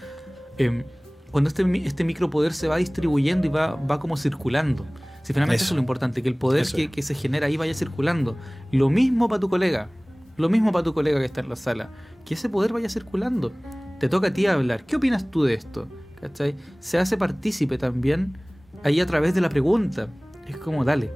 Eh, cuando este, este micropoder se va distribuyendo y va, va como circulando. Si finalmente eso. es lo importante, que el poder que, que, se genera ahí vaya circulando. Lo mismo para tu colega, lo mismo para tu colega que está en la sala, que ese poder vaya circulando. Te toca a ti hablar. ¿Qué opinas tú de esto? ¿Cachai? Se hace partícipe también ahí a través de la pregunta. Es como, dale,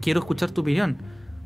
quiero escuchar tu opinión.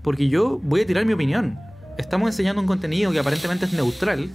Porque yo voy a tirar mi opinión. Estamos enseñando un contenido que aparentemente es neutral,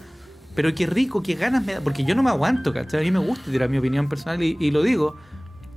pero qué rico, qué ganas me da. Porque yo no me aguanto, ¿cachai? A mí me gusta tirar mi opinión personal y, lo digo.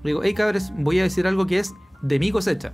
Digo, hey cabres, voy a decir algo que es de mi cosecha.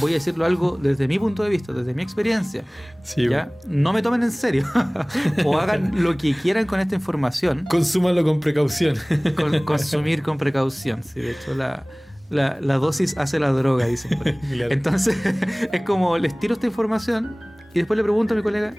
Voy a decirlo algo desde mi punto de vista, desde mi experiencia. Sí, ¿ya? No me tomen en serio. o hagan lo que quieran con esta información. Consúmanlo con precaución. consumir con precaución. Sí, de hecho, la, la, dosis hace la droga, dicen por ahí. Entonces, es como les tiro esta información y después le pregunto a mi colega,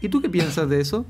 ¿y tú qué piensas de eso?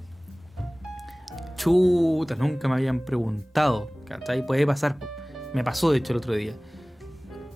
Chuta, nunca me habían preguntado. ¿Cachai? Puede pasar. Me pasó, de hecho, el otro día.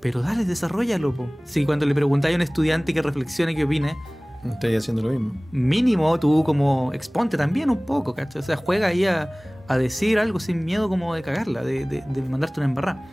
Pero dale, desarrollalo. Po. Si cuando le preguntáis a un estudiante que reflexione, que opine. Estoy haciendo lo mismo. Mínimo, tú como exponte también un poco, ¿cachai? O sea, juega ahí a, decir algo sin miedo como de cagarla, de, de, mandarte una embarrada.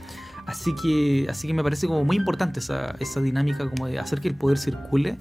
Así que, así que me parece como muy importante esa, esa dinámica como de hacer que el poder circule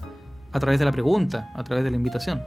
a través de la pregunta, a través de la invitación.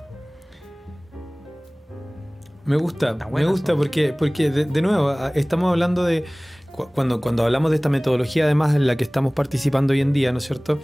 Me gusta, me gusta porque, porque de, nuevo, estamos hablando de, cuando, cuando hablamos de esta metodología además en la que estamos participando hoy en día, ¿no es cierto?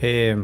Eh,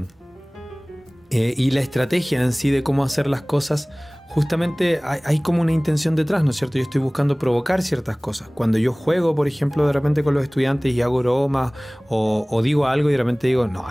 eh, y la estrategia en sí de cómo hacer las cosas, justamente hay, como una intención detrás, ¿no es cierto? Yo estoy buscando provocar ciertas cosas. Cuando yo juego, por ejemplo, de repente con los estudiantes y hago bromas o, digo algo y de repente digo, no,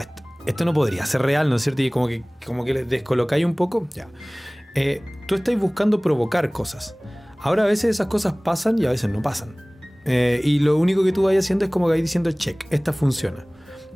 esto, no podría ser real, ¿no es cierto? Y como que, como que les descolocáis un poco, ya. Eh, tú estás buscando provocar cosas. Ahora a veces esas cosas pasan y a veces no pasan. Eh, y lo único que tú vayas haciendo es como que vais diciendo, check, esta funciona.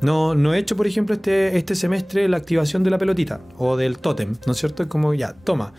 No, no he hecho, por ejemplo, este, este semestre la activación de la pelotita o del tótem, ¿no es cierto? Es como, ya, toma.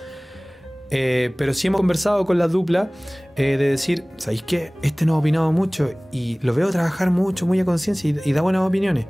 Eh, pero sí hemos conversado con la dupla eh, de decir, ¿sabéis qué? Este no ha opinado mucho y lo veo trabajar mucho, muy a conciencia y, da buenas opiniones.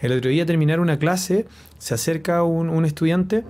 El otro día terminar una clase, se acerca un, estudiante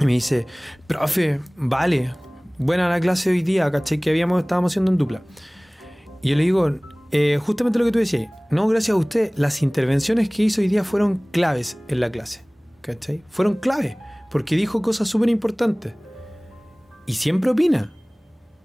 y me dice, profe, vale, buena la clase hoy día, ¿cachai? Que habíamos, estábamos haciendo en dupla. Y yo le digo, eh, justamente lo que tú decías, no, gracias a usted, las intervenciones que hizo hoy día fueron claves en la clase, ¿cachai? Fueron claves, porque dijo cosas súper importantes y siempre opina.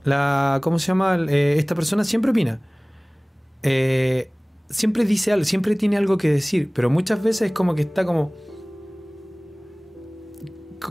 La, ¿Cómo se llama? Eh, esta persona siempre opina. Eh, siempre dice algo, siempre tiene algo que decir, pero muchas veces es como que está como...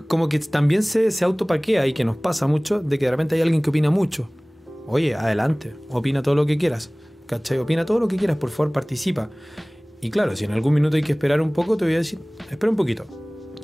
Como que también se, se autopaquea y que nos pasa mucho de que de repente hay alguien que opina mucho. Oye, adelante, opina todo lo que quieras. ¿Cachai? Opina todo lo que quieras, por favor, participa. Y claro, si en algún minuto hay que esperar un poco, te voy a decir, espera un poquito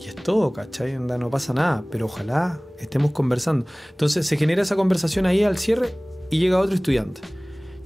y es todo, ¿cachai? no pasa nada, pero ojalá estemos conversando. Entonces se genera esa conversación ahí al cierre y llega otro estudiante.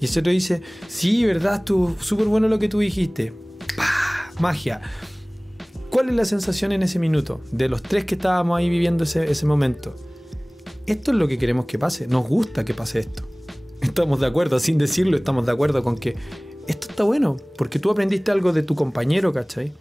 Y ese otro dice, sí, verdad, estuvo súper bueno lo que tú dijiste. ¡Pah! Magia. ¿Cuál es la sensación en ese minuto? De los tres que estábamos ahí viviendo ese, ese momento. Esto es lo que queremos que pase. Nos gusta que pase esto. Estamos de acuerdo, sin decirlo, estamos de acuerdo con que esto está bueno. Porque tú aprendiste algo de tu compañero, ¿cachai?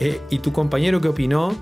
Eh, y tu compañero que opinó,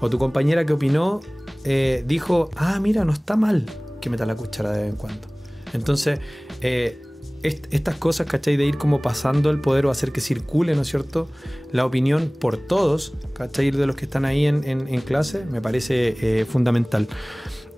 o tu compañera que opinó, eh, dijo, ah, mira, no está mal que meta la cuchara de vez en cuando. Entonces, eh, estas cosas, ¿cachai? De ir como pasando el poder o hacer que circule, ¿no es cierto? La opinión por todos, ¿cachai? De los que están ahí en, clase, me parece fundamental.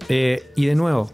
y de nuevo,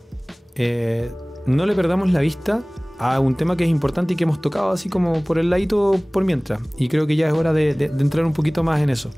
no le perdamos la vista a un tema que es importante y que hemos tocado así como por el ladito por mientras. Y creo que ya es hora de, entrar un poquito más en eso.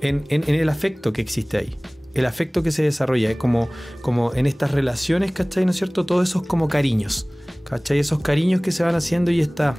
En, el afecto que existe ahí. El afecto que se desarrolla, es como, como en estas relaciones, ¿cachai? ¿No es cierto? Todos esos como cariños, ¿cachai? Esos cariños que se van haciendo y esta,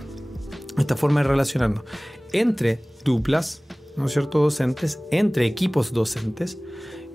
esta forma de relacionarnos. Entre duplas, ¿no es cierto? Docentes, entre equipos docentes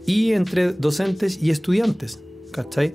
y entre docentes y estudiantes, ¿cachai?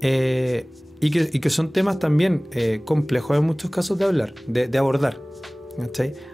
Eh, y que, son temas también eh, complejos en muchos casos de hablar, de, abordar.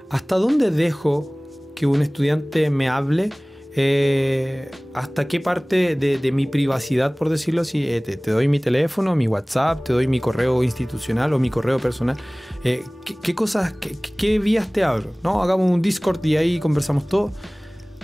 ¿Hasta dónde dejo que un estudiante me hable? Eh, ¿Hasta qué parte de, mi privacidad, por decirlo así, eh, te, doy mi teléfono, mi WhatsApp, te doy mi correo institucional o mi correo personal? ¿qué, cosas, qué, vías te abro? ¿No? Hagamos un Discord y ahí conversamos todo.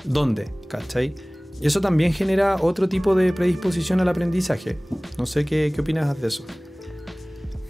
¿Dónde? ¿Cachai? Eso también genera otro tipo de predisposición al aprendizaje. No sé qué, opinas de eso.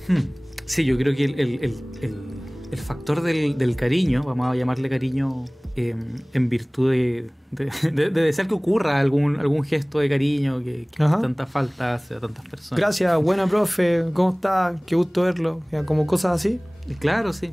Hmm. Sí, yo creo que el, factor del, cariño, vamos a llamarle cariño em, en virtud de, desear que ocurra algún, algún gesto de cariño que, tanta falta hace a tantas personas. Gracias, buena profe, ¿cómo está? Qué gusto verlo. Como cosas así. Claro, sí.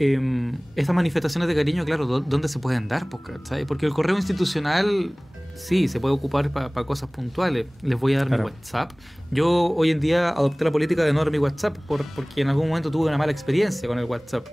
Eh, estas manifestaciones de cariño, claro, ¿dónde se pueden dar? Pues, Porque el correo institucional Sí, se puede ocupar para cosas puntuales. Les voy a dar mi WhatsApp. Yo hoy en día adopté la política de no dar mi WhatsApp por, porque en algún momento tuve una mala experiencia con el WhatsApp.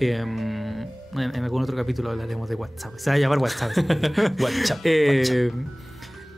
Em, en, algún otro capítulo hablaremos de WhatsApp. Se va a llamar WhatsApp. WhatsApp. Eh,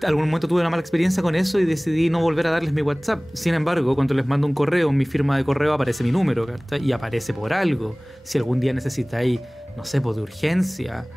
algún momento tuve una mala experiencia con eso y decidí no volver a darles mi WhatsApp. Sin embargo, cuando les mando un correo, en mi firma de correo aparece mi número, Y aparece por algo. Si algún día necesitáis, no sé, por pues, de urgencia,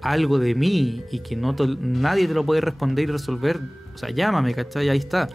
algo de mí y que no nadie te lo puede responder y resolver, o sea, llámame, ¿cachai? Ahí está.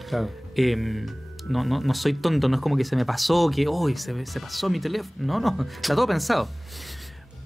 Em, no, no, no, soy tonto, no es como que se me pasó, que hoy se, se, pasó mi teléfono. No, no, está todo pensado.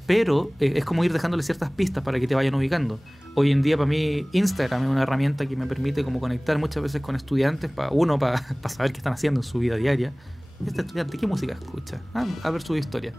Pero eh, es como ir dejándole ciertas pistas para que te vayan ubicando. Hoy en día para mí Instagram es una herramienta que me permite como conectar muchas veces con estudiantes, para uno, para, saber qué están haciendo en su vida diaria. Este estudiante, ¿qué música escucha? Ah, a ver su historia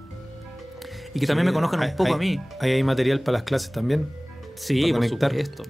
y que también me conozcan un poco a mí. Ahí hay material para las clases también. Sí, por supuesto.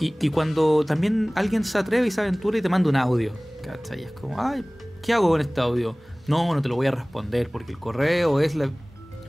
Y, y cuando también alguien se atreve y se aventura y te manda un audio, ¿cachai? Y es como, ay, ¿qué hago con este audio? No, no te lo voy a responder porque el correo es la...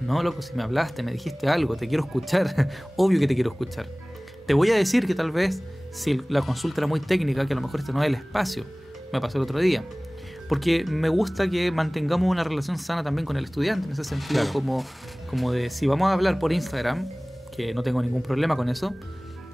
No, loco, si me hablaste, me dijiste algo, te quiero escuchar. Obvio que te quiero escuchar. Te voy a decir que tal vez, si la consulta era muy técnica, que a lo mejor este no es el espacio. Me pasó el otro día porque me gusta que mantengamos una relación sana también con el estudiante, en ese sentido, como, como de si vamos a hablar por Instagram, que no tengo ningún problema con eso,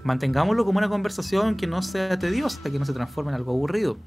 mantengámoslo como una conversación que no sea tediosa, que no se transforme en algo aburrido.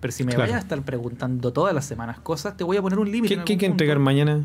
Pero si me vayas a estar preguntando todas las semanas cosas, te voy a poner un límite. ¿Qué, hay que entregar mañana?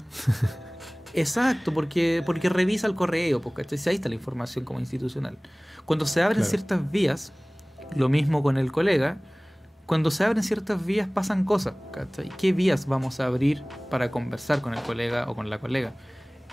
Exacto, porque, porque revisa el correo, porque si ahí está la información como institucional. Cuando se abren ciertas vías, lo mismo con el colega, cuando se abren ciertas vías pasan cosas, ¿cachai? ¿Qué vías vamos a abrir para conversar con el colega o con la colega?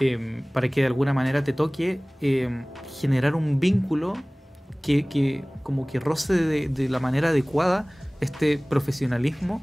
Em, para que de alguna manera te toque em, generar un vínculo que, como que roce de, la manera adecuada este profesionalismo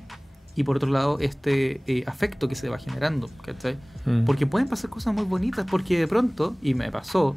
y por otro lado este eh, afecto que se va generando, ¿cachai? Mm. Porque pueden pasar cosas muy bonitas, porque de pronto, y me pasó,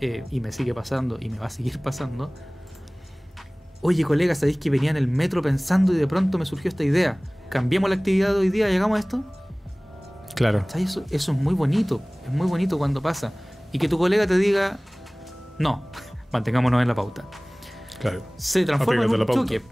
eh, y me sigue pasando, y me va a seguir pasando, oye colega, ¿sabéis que venía en el metro pensando y de pronto me surgió esta idea? Cambiemos la actividad de hoy día, llegamos a esto. Claro. Eso, eso es muy bonito, es muy bonito cuando pasa. Y que tu colega te diga, no, mantengámonos en la pauta. Claro. Se transforma en un choque.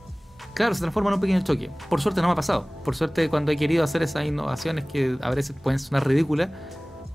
Claro, se transforma en un pequeño choque. Por suerte no me ha pasado. Por suerte cuando he querido hacer esas innovaciones que a veces pueden sonar ridículas,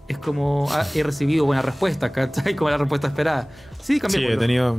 es como ah, he recibido buena respuesta, ¿cachai? Como la respuesta esperada. Sí, cambié. Sí, he tenido,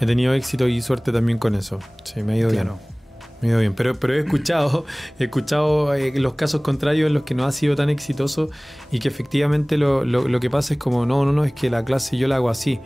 he tenido éxito y suerte también con eso. Sí, me ha ido bien. Me ha ido bien. Pero, pero he escuchado, he escuchado eh, los casos contrarios en los que no ha sido tan exitoso y que efectivamente lo, lo, que pasa es como, no, no, no, es que la clase yo la hago así.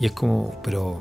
Y es como, pero,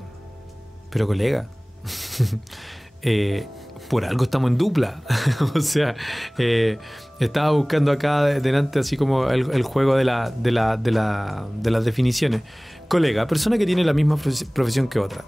pero colega. eh, por algo estamos en dupla. o sea, eh, estaba buscando acá delante así como el, juego de, la, de, la, de, de las definiciones. Colega, persona que tiene la misma profesión que otra.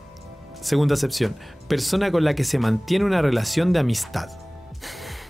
Segunda acepción, persona con la que se mantiene una relación de amistad.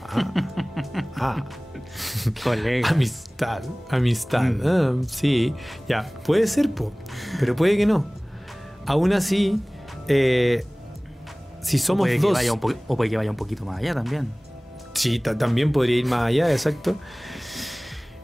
Ah, ah. Colega. Amistad, amistad. Mm. Ah, sí, ya, puede ser, po, pero puede que no. Aún así, eh, si somos dos. o puede que vaya un poquito más allá también. Sí, también podría ir más allá, exacto.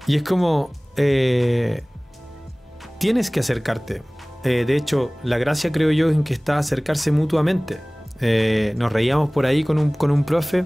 Y es como. Eh, tienes que acercarte. Eh, de hecho, la gracia creo yo en que está acercarse mutuamente. Eh, nos reíamos por ahí con un, con un profe.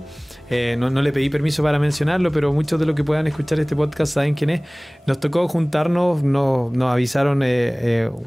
no, le pedí permiso para mencionarlo, pero muchos de los que puedan escuchar este podcast saben quién es. Nos tocó juntarnos, nos, nos avisaron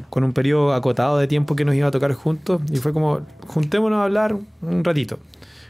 con un periodo acotado de tiempo que nos iba a tocar juntos y fue como, juntémonos a hablar un ratito.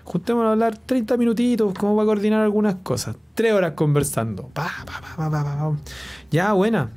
Juntémonos a hablar 30 minutitos, como para coordinar algunas cosas. Tres horas conversando. ya, buena.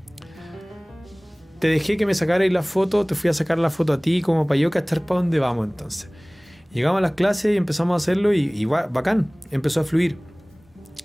Te dejé que me sacarais la foto, te fui a sacar la foto a ti, como para yo cachar para dónde vamos entonces. Llegamos a las clases y empezamos a hacerlo y, y bacán, empezó a fluir.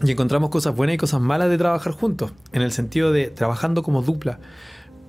Y encontramos cosas buenas y cosas malas de trabajar juntos, en el sentido de trabajando como dupla.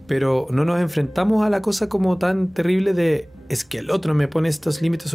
Pero no nos enfrentamos a la cosa como tan terrible de es que el otro me pone estos límites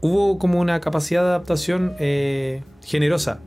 hubo como una capacidad de adaptación eh, generosa,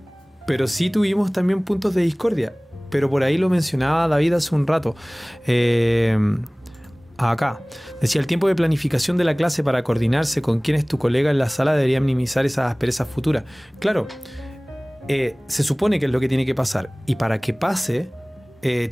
pero sí tuvimos también puntos de discordia. Pero por ahí lo mencionaba David hace un rato. Eh, acá. Decía, el tiempo de planificación de la clase para coordinarse con quién es tu colega en la sala debería minimizar esas asperezas futuras. Claro, eh, se supone que es lo que tiene que pasar. Y para que pase,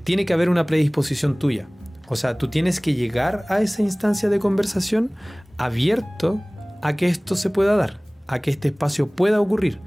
tiene que haber una predisposición tuya. O sea, tú tienes que llegar a esa instancia de conversación abierto a que esto se pueda dar, a que este espacio pueda ocurrir.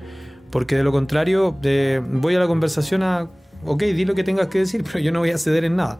Porque de lo contrario, voy a la conversación a, ok, di lo que tengas que decir, pero yo no voy a ceder en nada.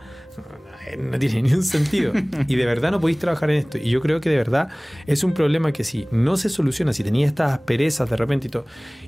No tiene ni un sentido. Y de verdad no podéis trabajar en esto. Y yo creo que de verdad es un problema que si no se soluciona, si tenías estas asperezas de repente y todo,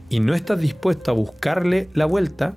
y no estás dispuesto a buscarle la vuelta,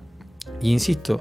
y insisto,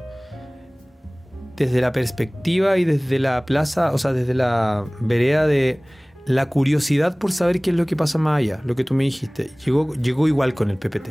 desde la perspectiva y desde la plaza, o sea, desde la vereda de la curiosidad por saber qué es lo que pasa más allá, lo que tú me dijiste, llegó, llegó igual con el PPT.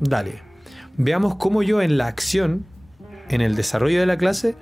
Dale. Veamos cómo yo en la acción, en el desarrollo de la clase,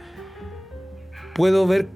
puedo ver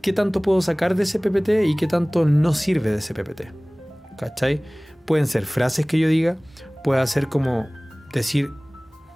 qué tanto puedo sacar de ese PPT y qué tanto no sirve de ese PPT. ¿Cachai? Pueden ser frases que yo diga, puede ser como decir,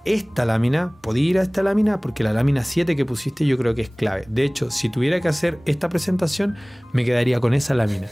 esta lámina, podía ir a esta lámina porque la lámina 7 que pusiste yo creo que es clave. De hecho, si tuviera que hacer esta presentación, me quedaría con esa lámina.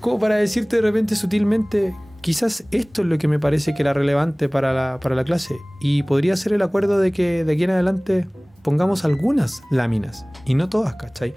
Como para decirte de repente sutilmente, quizás esto es lo que me parece que era relevante para la, para la clase. Y podría ser el acuerdo de que de aquí en adelante pongamos algunas láminas y no todas, ¿cachai?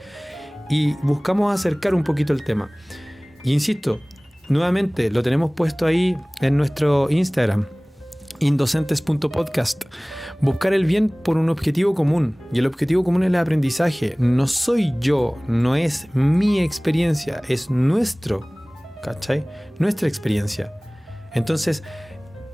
Y buscamos acercar un poquito el tema. Y insisto, nuevamente lo tenemos puesto ahí en nuestro Instagram indocentes.podcast. Buscar el bien por un objetivo común. Y el objetivo común es el aprendizaje. No soy yo, no es mi experiencia, es nuestro. ¿Cachai? Nuestra experiencia. Entonces,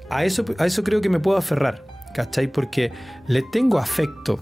a eso, a eso creo que me puedo aferrar. ¿Cachai? Porque le tengo afecto.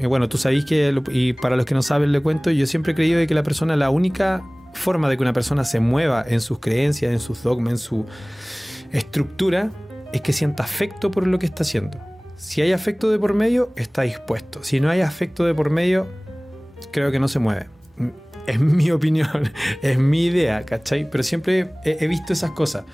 Y bueno, tú sabéis que, y para los que no saben, le cuento, yo siempre he creído que la persona, la única forma de que una persona se mueva en sus creencias, en sus dogmas, en su estructura es que sienta afecto por lo que está haciendo. Si hay afecto de por medio, está dispuesto. Si no hay afecto de por medio, creo que no se mueve. Es mi opinión, es mi idea, ¿cachai? Pero siempre he, visto esas cosas.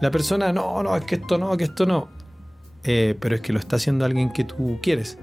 La persona, no, no, es que esto no, que esto no. Eh, pero es que lo está haciendo alguien que tú quieres.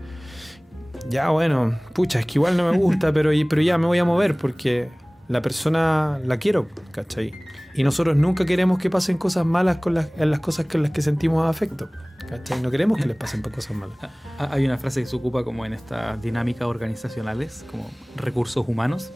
Ya, bueno, pucha, es que igual no me gusta, pero, pero ya me voy a mover porque la persona la quiero, ¿cachai? Y nosotros nunca queremos que pasen cosas malas con las, en las cosas con las que sentimos afecto. ¿cachai? No queremos que les pasen cosas malas. Ah, hay una frase que se ocupa como en estas dinámicas organizacionales, como recursos humanos.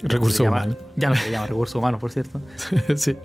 Recursos humanos. Ya no se llama recursos humanos, por cierto. sí.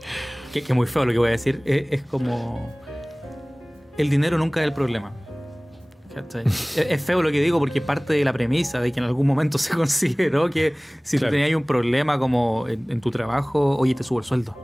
Que, que, muy feo lo que voy a decir. es como. El dinero nunca es el problema es feo lo que digo porque parte de la premisa de que en algún momento se consideró que si tú tenías un problema como en, tu trabajo, oye, te subo el sueldo.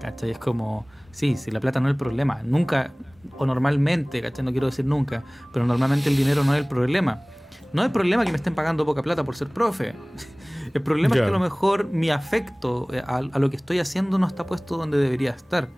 ¿Cachai? Es como, sí, si la plata no es el problema. Nunca, o normalmente, ¿cachai? No quiero decir nunca, pero normalmente el dinero no es el problema. No es problema que me estén pagando poca plata por ser profe. El problema es que a lo mejor mi afecto eh, a, lo que estoy haciendo no está puesto donde debería estar.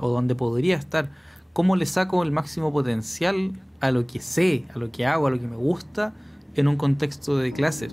O donde podría estar. ¿Cómo le saco el máximo potencial a lo que sé, a lo que hago, a lo que me gusta en un contexto de clase.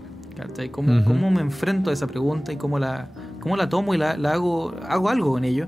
¿Cómo, ¿Cómo, me enfrento a esa pregunta y cómo la, cómo la tomo y la, hago, hago algo con ello?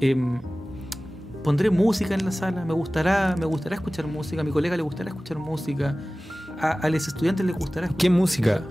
Em, pondré música en la sala, me gustará, me gustará escuchar música, a mi colega le gustará escuchar música, a, los estudiantes les gustará escuchar ¿Qué música?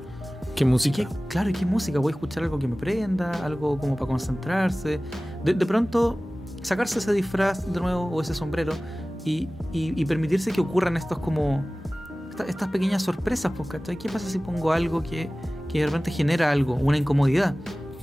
¿Qué música? claro, ¿y qué música? Voy a escuchar algo que me prenda, algo como para concentrarse. De, de pronto, sacarse ese disfraz de nuevo o ese sombrero y, permitirse que ocurran estos como estas pequeñas sorpresas, pues, ¿Qué pasa si pongo algo que, que de repente genera algo, una incomodidad?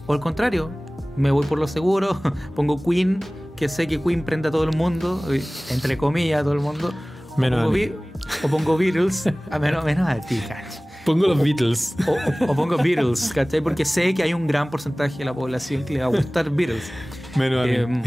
O al contrario, me voy por lo seguro, pongo Queen, que sé que Queen prende a todo el mundo, entre comillas a todo el mundo. Menos o, pongo o pongo Beatles, a menos, menos a ti, Pongo los Beatles. O, pongo Beatles, ¿cachai? Porque sé que hay un gran porcentaje de la población que le va a gustar Beatles. Menos a mí. Em,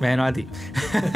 menos a ti.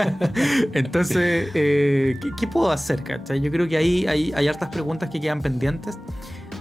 Entonces, eh, ¿qué, puedo hacer, cachai? Yo creo que ahí hay, hay hartas preguntas que quedan pendientes.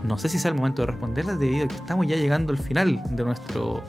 No sé si sea el momento de responderlas debido a que estamos ya llegando al final de nuestro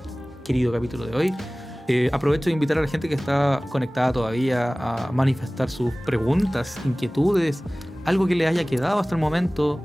querido capítulo de hoy. Eh, aprovecho de invitar a la gente que está conectada todavía a manifestar sus preguntas, inquietudes, algo que le haya quedado hasta el momento,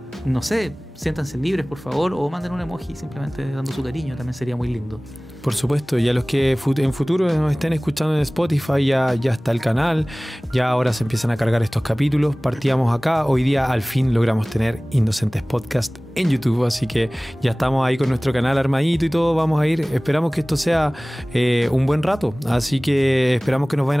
no sé, siéntanse libres, por favor, o manden un emoji simplemente dando su cariño, también sería muy lindo. Por supuesto, y a los que en futuro nos estén escuchando en Spotify, ya, ya está el canal, ya ahora se empiezan a cargar estos capítulos, partíamos acá, hoy día al fin logramos tener Indocentes Podcast en YouTube, así que ya estamos ahí con nuestro canal armadito y todo, vamos a ir, esperamos que esto sea eh, un buen rato, así que esperamos que nos vayan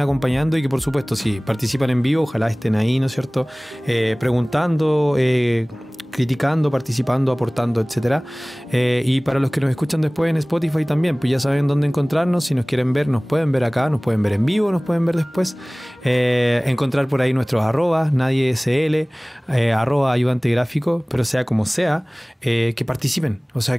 acompañando y que por supuesto si participan en vivo, ojalá estén ahí, ¿no es cierto? Eh, preguntando, eh, criticando, participando, aportando, etc. Eh, y para los que nos escuchan después en Spotify también, pues ya saben dónde encontrarnos. Si nos quieren ver, nos pueden ver acá, nos pueden ver en vivo, nos pueden ver después. Eh, encontrar por ahí nuestros arrobas, nadie SL, eh, arroba ayudante gráfico, pero sea como sea, que participen. O sea,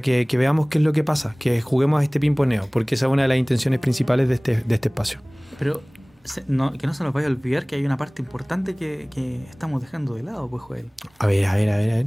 que, veamos qué es lo que pasa, que juguemos a este pimponeo, porque esa es una de las intenciones principales de este, de este espacio. Pero que no se nos vaya a olvidar que hay una parte importante que, estamos dejando de lado, pues, Joel. A ver, a ver, a ver, a ver.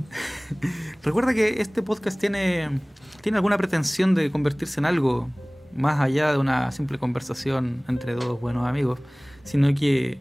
Recuerda que este podcast tiene, tiene alguna pretensión de convertirse en algo más allá de una simple conversación entre dos buenos amigos, sino que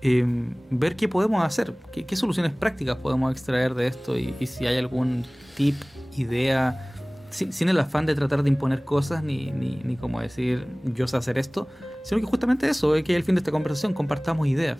em, ver qué podemos hacer, qué, soluciones prácticas podemos extraer de esto y, y si hay algún tip, idea sin, el afán de tratar de imponer cosas ni, ni, ni como decir yo sé hacer esto, sino que justamente eso, es que el fin de esta conversación compartamos ideas.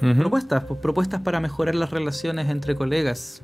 Propuestas, pues, propuestas para mejorar las relaciones entre colegas.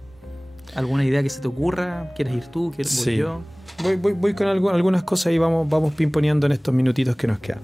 ¿Alguna idea que se te ocurra? ¿Quieres ir tú? ¿Quieres voy yo? Voy, voy, voy con algunas cosas y vamos, vamos pimponeando en estos minutitos que nos quedan.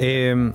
Eh,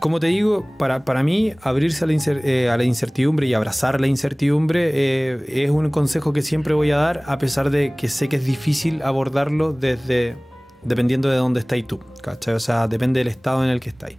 como te digo, para, para mí abrirse a la, eh, a la, incertidumbre y abrazar la incertidumbre eh, es un consejo que siempre voy a dar, a pesar de que sé que es difícil abordarlo desde dependiendo de dónde estáis tú, ¿cachai? O sea, depende del estado en el que estáis.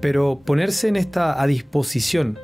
Pero ponerse en esta a disposición,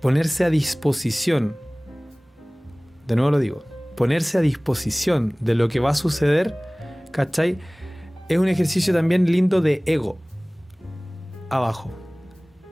ponerse a disposición, de nuevo lo digo, ponerse a disposición de lo que va a suceder, ¿cachai? Es un ejercicio también lindo de ego abajo.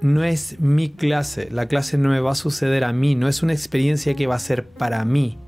No es mi clase, la clase no me va a suceder a mí, no es una experiencia que va a ser para mí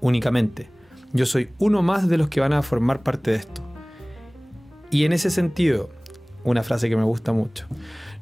únicamente. Yo soy uno más de los que van a formar parte de esto. Y en ese sentido, una frase que me gusta mucho.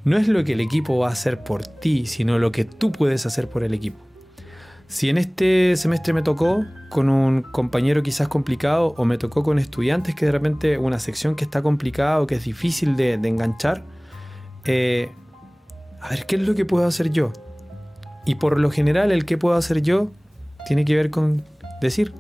No es lo que el equipo va a hacer por ti, sino lo que tú puedes hacer por el equipo. Si en este semestre me tocó con un compañero quizás complicado o me tocó con estudiantes que de repente una sección que está complicada o que es difícil de, enganchar, eh, a ver, ¿qué es lo que puedo hacer yo? Y por lo general el que puedo hacer yo tiene que ver con decir,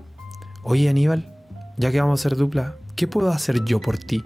oye Aníbal, ya que vamos a hacer dupla, ¿qué puedo hacer yo por ti?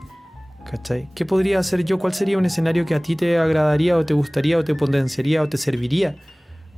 ¿Cachai? ¿Qué podría hacer yo? ¿Cuál sería un escenario que a ti te agradaría o te gustaría o te potenciaría o te serviría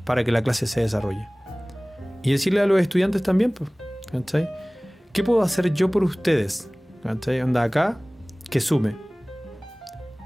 para que la clase se desarrolle? Y decirle a los estudiantes también, ¿cachai? ¿Qué puedo hacer yo por ustedes? ¿Cachai? Anda acá, que sume.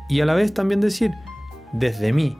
Y a la vez también decir, desde mí,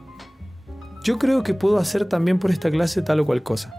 yo creo que puedo hacer también por esta clase tal o cual cosa.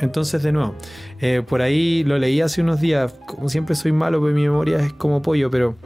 Entonces, de nuevo, eh, por ahí lo leí hace unos días, como siempre soy malo, porque mi memoria es como pollo, pero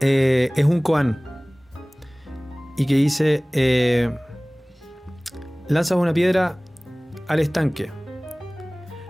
eh, es un koan. Y que dice, eh, lanzas una piedra al estanque.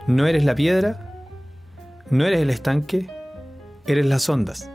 No eres la piedra, no eres el estanque, eres las ondas.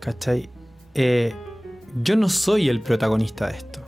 ¿Cachai? Yo no soy el protagonista de esto.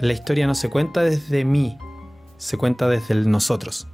La historia no se cuenta desde mí, se cuenta desde el nosotros.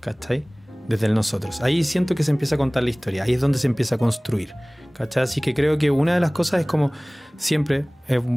¿Cachai? Desde el nosotros. Ahí siento que se empieza a contar la historia. Ahí es donde se empieza a construir. ¿Cachai? Así que creo que una de las cosas es como siempre,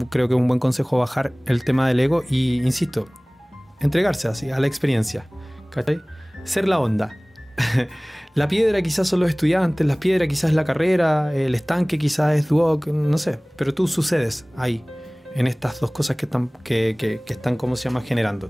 creo que un buen consejo bajar el tema del ego y, insisto, entregarse así a la experiencia. ¿Cachai? Ser la onda. la piedra quizás son los estudiantes, la piedra quizás es la carrera, el estanque quizás es Duoc, no sé, pero tú sucedes ahí, en estas dos cosas que están, que, que están ¿cómo se llama?, generando.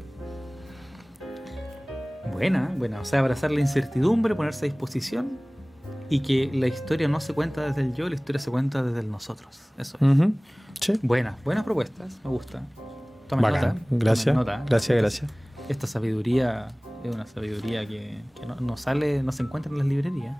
Buena, buena. O sea, abrazar la incertidumbre, ponerse a disposición y que la historia no se cuenta desde el yo, la historia se cuenta desde el nosotros. Eso sí. Buenas, buenas propuestas, me gusta. Toma nota. Gracias. Gracias, gracias. Esta sabiduría es una sabiduría que, no, sale, no se encuentra en las librerías.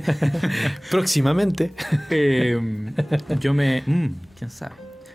Próximamente. Em, yo me. Mm, ¿Quién sabe?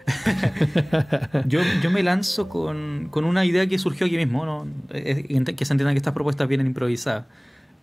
yo, yo me lanzo con, una idea que surgió aquí mismo, ¿no? que se entienda que estas propuestas vienen improvisadas.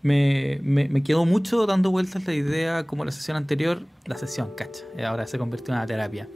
Me, me, quedó mucho dando vueltas la idea como la sesión anterior, la sesión, cacha, eh, ahora se convirtió en una terapia.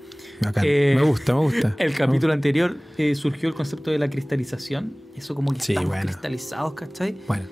Eh, me gusta, me gusta. El capítulo anterior eh, surgió el concepto de la cristalización, eso como que estamos cristalizados, ¿cachai? Bueno.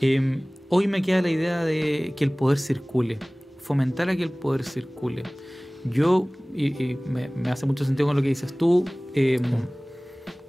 Em, hoy me queda la idea de que el poder circule, fomentar a que el poder circule yo, y, me, hace mucho sentido con lo que dices tú, em,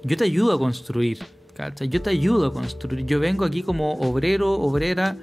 yo te ayudo a construir, ¿cachai? Yo te ayudo a construir. Yo vengo aquí como obrero, obrera,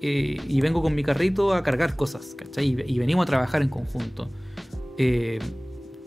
eh, y vengo con mi carrito a cargar cosas, ¿cachai? Y, venimos a trabajar en conjunto. Eh,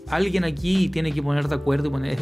alguien aquí tiene que poner de acuerdo y poner,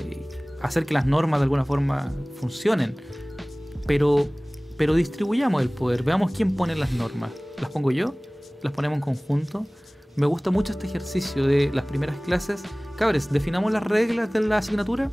hacer que las normas de alguna forma funcionen. Pero, pero distribuyamos el poder, veamos quién pone las normas. ¿Las pongo yo? ¿Las ponemos en conjunto? me gusta mucho este ejercicio de las primeras clases. Cabres, definamos las reglas de la asignatura.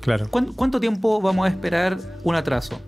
Claro. ¿Cuánto, tiempo vamos a esperar un atraso?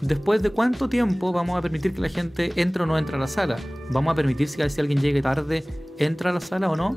Después de cuánto tiempo vamos a permitir que la gente entre o no entre a la sala? ¿Vamos a permitir si, alguien llegue tarde, entra a la sala o no?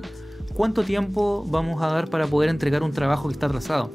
¿Cuánto tiempo vamos a dar para poder entregar un trabajo que está atrasado?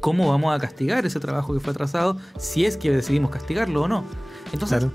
¿Cómo vamos a castigar ese trabajo que fue atrasado si es que decidimos castigarlo o no? Entonces,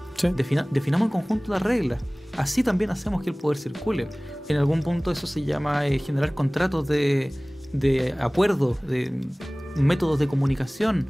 definamos en conjunto las reglas. Así también hacemos que el poder circule. En algún punto eso se llama eh, generar contratos de, de acuerdos, de métodos de comunicación.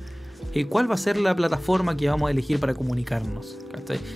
Eh, ¿Cuál va a ser la plataforma que vamos a elegir para comunicarnos?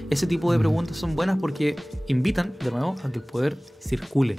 Ese tipo de preguntas son buenas porque invitan, de nuevo, a que el poder circule.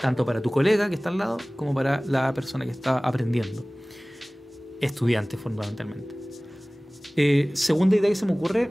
Tanto para tu colega que está al lado como para la persona que está aprendiendo. Estudiante, fundamentalmente. Eh, segunda idea que se me ocurre,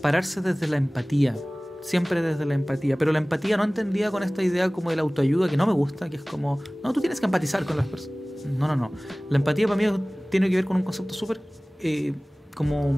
pararse desde la empatía siempre desde la empatía, pero la empatía no entendía con esta idea como de la autoayuda que no me gusta, que es como, no, tú tienes que empatizar con las personas. No, no, no. La empatía para mí tiene que ver con un concepto súper, eh, como,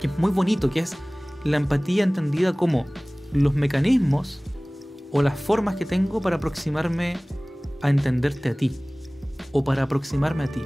que es muy bonito, que es la empatía entendida como los mecanismos o las formas que tengo para aproximarme a entenderte a ti, o para aproximarme a ti.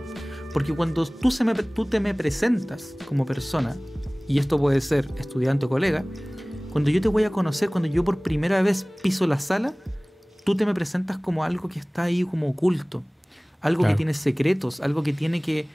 Porque cuando tú, tú te me presentas como persona, y esto puede ser estudiante o colega, cuando yo te voy a conocer, cuando yo por primera vez piso la sala, tú te me presentas como algo que está ahí como oculto, algo que tiene secretos, algo que tiene que,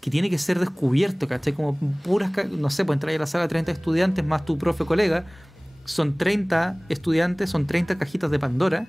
que tiene que ser descubierto, ¿cachai? Como puras, no sé, pues entrar a la sala 30 estudiantes más tu profe colega, son 30 estudiantes, son 30 cajitas de Pandora,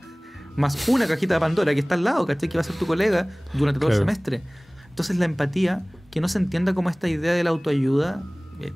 más una cajita de Pandora que está al lado, ¿cachai? Que va a ser tu colega durante todo el semestre. Entonces la empatía, que no se entienda como esta idea de la autoayuda, eh,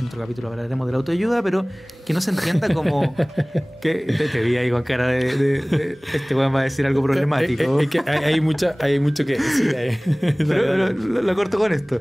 en otro capítulo hablaremos de la autoayuda, pero que no se entienda como que te, vi ahí con cara de, este weón va a decir algo problemático. que hay, mucha, hay mucho que decir ahí. pero, lo, corto con esto.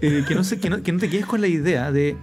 Eh, que, no que, no, que no te quedes con la idea de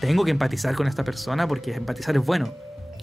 tengo que empatizar con esta persona porque empatizar es bueno.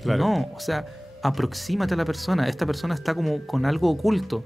No, o sea, aproxímate a la persona. Esta persona está como con algo oculto.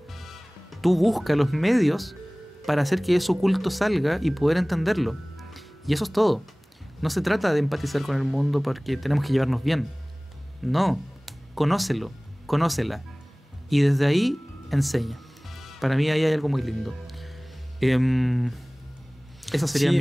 Tú busca los medios para hacer que eso oculto salga y poder entenderlo. Y eso es todo. No se trata de empatizar con el mundo porque tenemos que llevarnos bien. No, conócelo, conócela. Y desde ahí enseña. Para mí ahí hay algo muy lindo. Eh, esas serían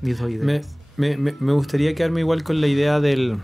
mis dos ideas. Me, me, gustaría quedarme igual con la idea del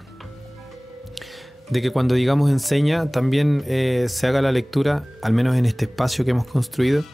de que cuando digamos enseña también eh, se haga la lectura, al menos en este espacio que hemos construido,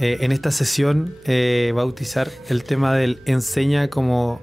eh, en esta sesión eh, bautizar el tema del enseña como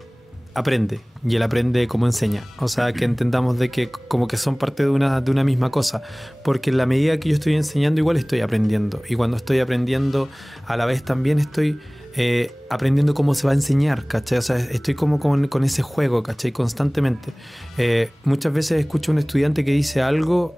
aprende y el aprende como enseña. O sea, que entendamos de que como que son parte de una, de una misma cosa. Porque en la medida que yo estoy enseñando, igual estoy aprendiendo. Y cuando estoy aprendiendo, a la vez también estoy eh, aprendiendo cómo se va a enseñar, ¿cachai? O sea, estoy como con, ese juego, ¿cachai? Constantemente. Eh, muchas veces escucho a un estudiante que dice algo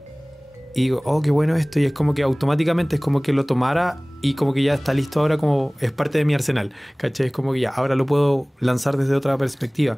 y digo, oh, qué bueno esto, y es como que automáticamente es como que lo tomara y como que ya está listo ahora como es parte de mi arsenal, ¿cachai? Es como que ya, ahora lo puedo lanzar desde otra perspectiva,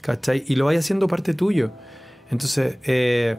¿cachai? Y lo vaya haciendo parte tuyo. Entonces, eh,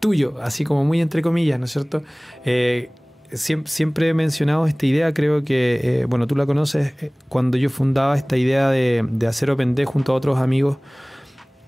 tuyo, así como muy entre comillas, ¿no es cierto? Eh, siempre, he mencionado esta idea, creo que, eh, bueno, tú la conoces, cuando yo fundaba esta idea de, hacer OpenD junto a otros amigos,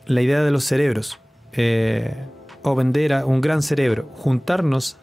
la idea de los cerebros. Eh, o vender a un gran cerebro, juntarnos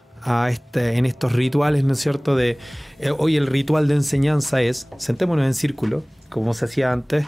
este, en estos rituales, ¿no es cierto? De, eh, hoy el ritual de enseñanza es, sentémonos en círculo, como se hacía antes,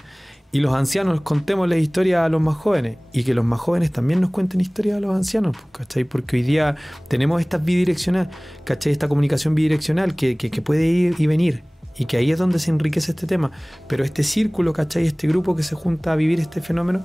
y los ancianos contemos la historia a los más jóvenes y que los más jóvenes también nos cuenten historias a los ancianos, pues, ¿cachai? Porque hoy día tenemos esta bidireccional, ¿cachai? Esta comunicación bidireccional que, que, que puede ir y venir y que ahí es donde se enriquece este tema. Pero este círculo, ¿cachai? Este grupo que se junta a vivir este fenómeno,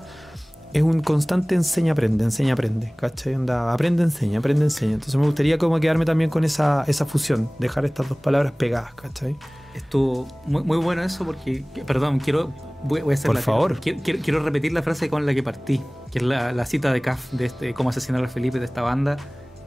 es un constante enseña-aprende, enseña-aprende, ¿cachai? Onda, aprende, enseña, aprende, enseña. Entonces me gustaría como quedarme también con esa, esa fusión, dejar estas dos palabras pegadas, ¿cachai? Estuvo muy, muy bueno eso porque, perdón, quiero, voy, a hacer Por favor. Quiero, quiero, repetir la frase con la que partí, que es la, la cita de Caf de este Cómo asesinar a Felipe de esta banda,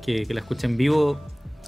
que, que la escuché en vivo.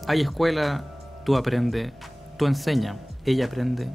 Hay escuela, tú aprende, tú enseña, ella aprende,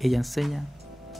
ella enseña,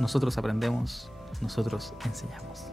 nosotros aprendemos, nosotros enseñamos.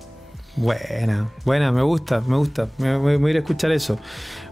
Buena, buena, me gusta, me gusta. Me, voy a ir a escuchar eso.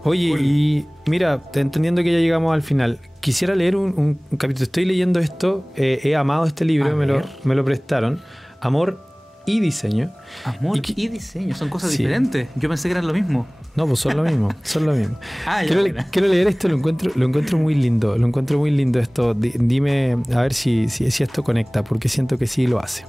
Oye, y mira, entendiendo que ya llegamos al final, quisiera leer un, capítulo. Estoy leyendo esto, eh, he amado este libro, me lo, me lo, prestaron. Amor y diseño. Amor y, diseño, son cosas diferentes. Yo pensé que eran lo mismo. No, pues son lo mismo, son lo mismo. ah, quiero, leer esto, lo encuentro, lo encuentro muy lindo, lo encuentro muy lindo esto. dime a ver si, si, si, esto conecta, porque siento que sí lo hace.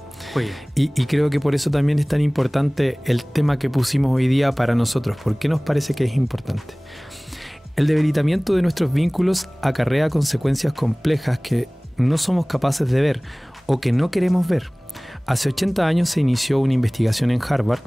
Y, creo que por eso también es tan importante el tema que pusimos hoy día para nosotros. ¿Por qué nos parece que es importante? El debilitamiento de nuestros vínculos acarrea consecuencias complejas que no somos capaces de ver o que no queremos ver. Hace 80 años se inició una investigación en Harvard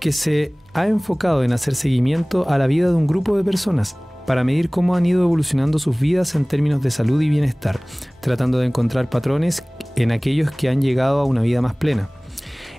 que se ha enfocado en hacer seguimiento a la vida de un grupo de personas para medir cómo han ido evolucionando sus vidas en términos de salud y bienestar, tratando de encontrar patrones en aquellos que han llegado a una vida más plena.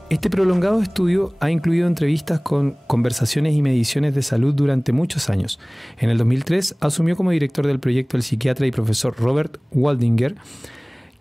Este prolongado estudio ha incluido entrevistas con conversaciones y mediciones de salud durante muchos años. En el 2003 asumió como director del proyecto el psiquiatra y profesor Robert Waldinger,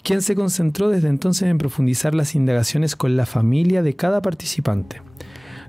quien se concentró desde entonces en profundizar las indagaciones con la familia de cada participante.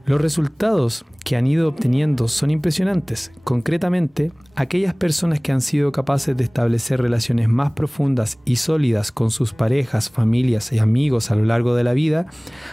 Los resultados que han ido obteniendo son impresionantes. Concretamente, aquellas personas que han sido capaces de establecer relaciones más profundas y sólidas con sus parejas, familias y amigos a lo largo de la vida,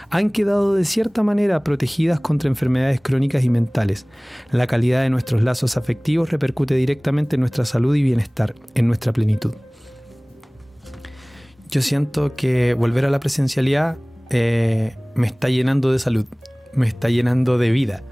han quedado de cierta manera protegidas contra enfermedades crónicas y mentales. La calidad de nuestros lazos afectivos repercute directamente en nuestra salud y bienestar, en nuestra plenitud yo siento que volver a la presencialidad eh, me está llenando de salud, me está llenando de vida,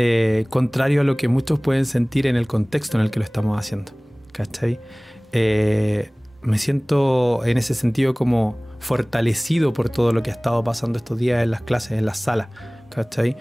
eh, contrario a lo que muchos pueden sentir en el contexto en el que lo estamos haciendo. ¿Cachai? Eh, me siento en ese sentido como fortalecido por todo lo que ha estado pasando estos días en las clases, en las salas. ¿Cachai?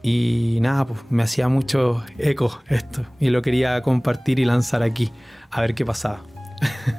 Y nada, pues me hacía mucho eco esto. Y lo quería compartir y lanzar aquí, a ver qué pasaba.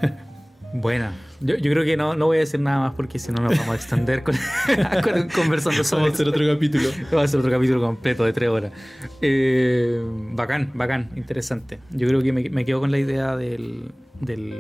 Buena. Yo, yo, creo que no, no voy a decir nada más porque si no nos vamos a extender con, con conversando sobre. Vamos a hacer otro capítulo. Vamos a hacer otro capítulo completo de tres horas. Eh, bacán, bacán, interesante. Yo creo que me, me quedo con la idea del, del,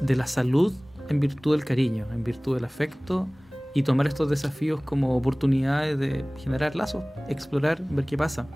de la salud en virtud del cariño, en virtud del afecto y tomar estos desafíos como oportunidades de generar lazos, explorar, ver qué pasa.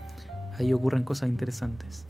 Ahí ocurren cosas interesantes.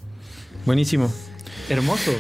Buenísimo. Hermoso.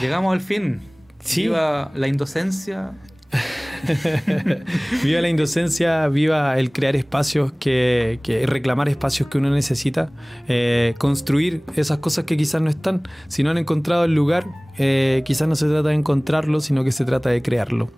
Llegamos al fin. Sí. Viva la indocencia. viva la indocencia, viva el crear espacios, que, que reclamar espacios que uno necesita, eh, construir esas cosas que quizás no están. Si no han encontrado el lugar, eh, quizás no se trata de encontrarlo, sino que se trata de crearlo.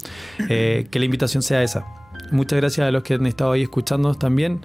Eh, que la invitación sea esa. Muchas gracias a los que han estado ahí escuchándonos también.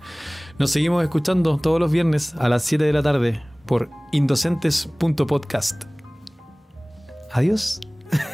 Nos seguimos escuchando todos los viernes a las 7 de la tarde por indocentes.podcast. Adiós.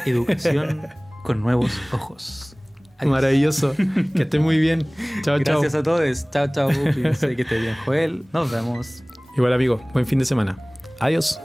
Educación con nuevos ojos. Adiós. Maravilloso. Que esté muy bien. Chao, chao. Gracias a todos. Chao, chao. que esté bien, Joel. Nos vemos. Igual, amigo. Buen fin de semana. Adiós.